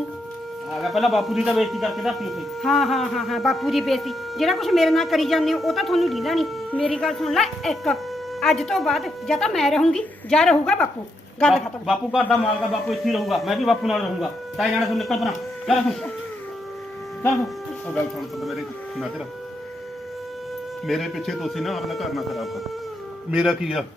ਆ ਗਿਆ ਪਹਿਲਾਂ ਬਾਪੂ ਦੀ ਤਾਂ ਬੇਇੱਜ਼ਤੀ ਕਰਕੇ ਦੱਸੀ ਉੱਥੇ ਹਾਂ ਹਾਂ ਹਾਂ ਹਾਂ ਬਾਪੂ ਦੀ ਬੇਇੱਜ਼ਤੀ। ਜਿਹੜਾ ਕੁਝ ਮੇਰੇ ਨਾਲ ਕਰੀ ਜਾਂਦੇ ਹੋ ਉਹ ਤਾਂ ਤੁਹਾਨੂੰ ਦੀਦਾ ਨਹੀਂ ਮੇਰੀ ਗੱਲ ਸੁਣ ਲੈ ਇੱਕ ਅੱਜ ਤੋਂ ਬਾਅਦ ਜਾਂ ਤਾਂ ਮੈਂ ਰਹੂੰਗੀ ਜਾਂ ਰਹੂਗਾ ਬਾਪੂ। ਗੱਲ ਖਤਮ। ਬਾਪੂ ਘਰ ਦਾ ਮਾਲਕ ਆ ਬਾਪੂ ਇੱਥੇ ਹੀ ਰਹੂਗਾ। ਮੈਂ ਵੀ ਬਾਪੂ ਨਾਲ ਰਹੂੰਗਾ। ਤਾਂ ਜਾਣਾ ਤੂੰ ਨਿਕਲ ਪਰਾਂ। ਚੱਲ ਤੂੰ ਚੱਲ ਤੂੰ ਉਹ ਗੱਲ ਸੁਣ ਪੁੱਤ ਮੇਰੀ ਨਜ਼ਰ ਮੇਰੇ ਪਿੱਛੇ ਤੁਸੀਂ ਨਾ ਆਪਣਾ ਘਰ ਨਾ ਖਰਾਬ ਕਰ। ਮੇਰਾ ਕੀ ਆ?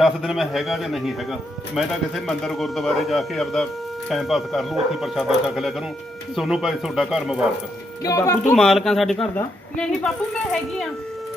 10 ਦਿਨ ਮੈਂ ਹੈਗਾ ਜਾਂ ਨਹੀਂ ਹੈਗਾ? ਮੈਂ ਤਾਂ ਕਿਸੇ ਮੰਦਰ ਗੁਰਦੁਆਰੇ ਜਾ ਕੇ ਆਪਦਾ ਟਾਈਮ ਪਾਸ ਕਰ ਲੂ ਉੱਥੇ ਪ੍ਰਸ਼ਾਦਾ ਛਕ ਲਿਆ ਕਰੂੰ। ਸੋਨੂੰ ਭਾਈ ਤੁਹਾਡਾ ਘਰ ਮੁਬਾਰਕ। ਕਿਉਂ ਬਾਪੂ ਤੂੰ ਮਾਲਕ ਆ ਸਾਡੇ ਘਰ ਦਾ। ਨਹੀਂ ਨਹੀਂ ਬਾਪੂ ਮੈਂ ਹੈਗੀ ਆ।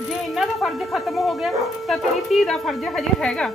ਜੇ ਇਹਨਾਂ ਦਾ ਫਰਜ਼ ਖਤਮ ਹੋ ਗਿਆ ਤਾਂ ਤੇਰੀ ਧੀ ਦਾ ਫਰਜ਼ ਹਜੇ ਹੈਗਾ।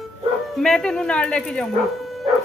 ਮੈਂ ਤੈਨੂੰ ਨਾਲ ਲੈ ਕੇ ਜਾਊਂਗੀ।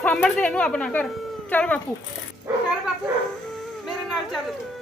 ਸਾਹਮਣ ਦੇ ਇਹਨੂੰ ਆਪਣਾ ਘਰ। ਚੱਲ ਬਾਪੂ। ਚੱਲ ਬਾਪੂ। ਮੇਰੇ ਨਾਲ ਚੱਲ ਤੂੰ।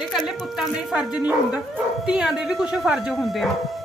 ਇਹ ਇਕੱਲੇ ਪੁੱਤਾਂ ਦੇ ਹੀ ਫਰਜ਼ ਨਹੀਂ ਹੁੰਦਾ, ਧੀਆਂ ਦੇ ਵੀ ਕੁਝ ਫਰਜ਼ ਹੁੰਦੇ ਨੇ।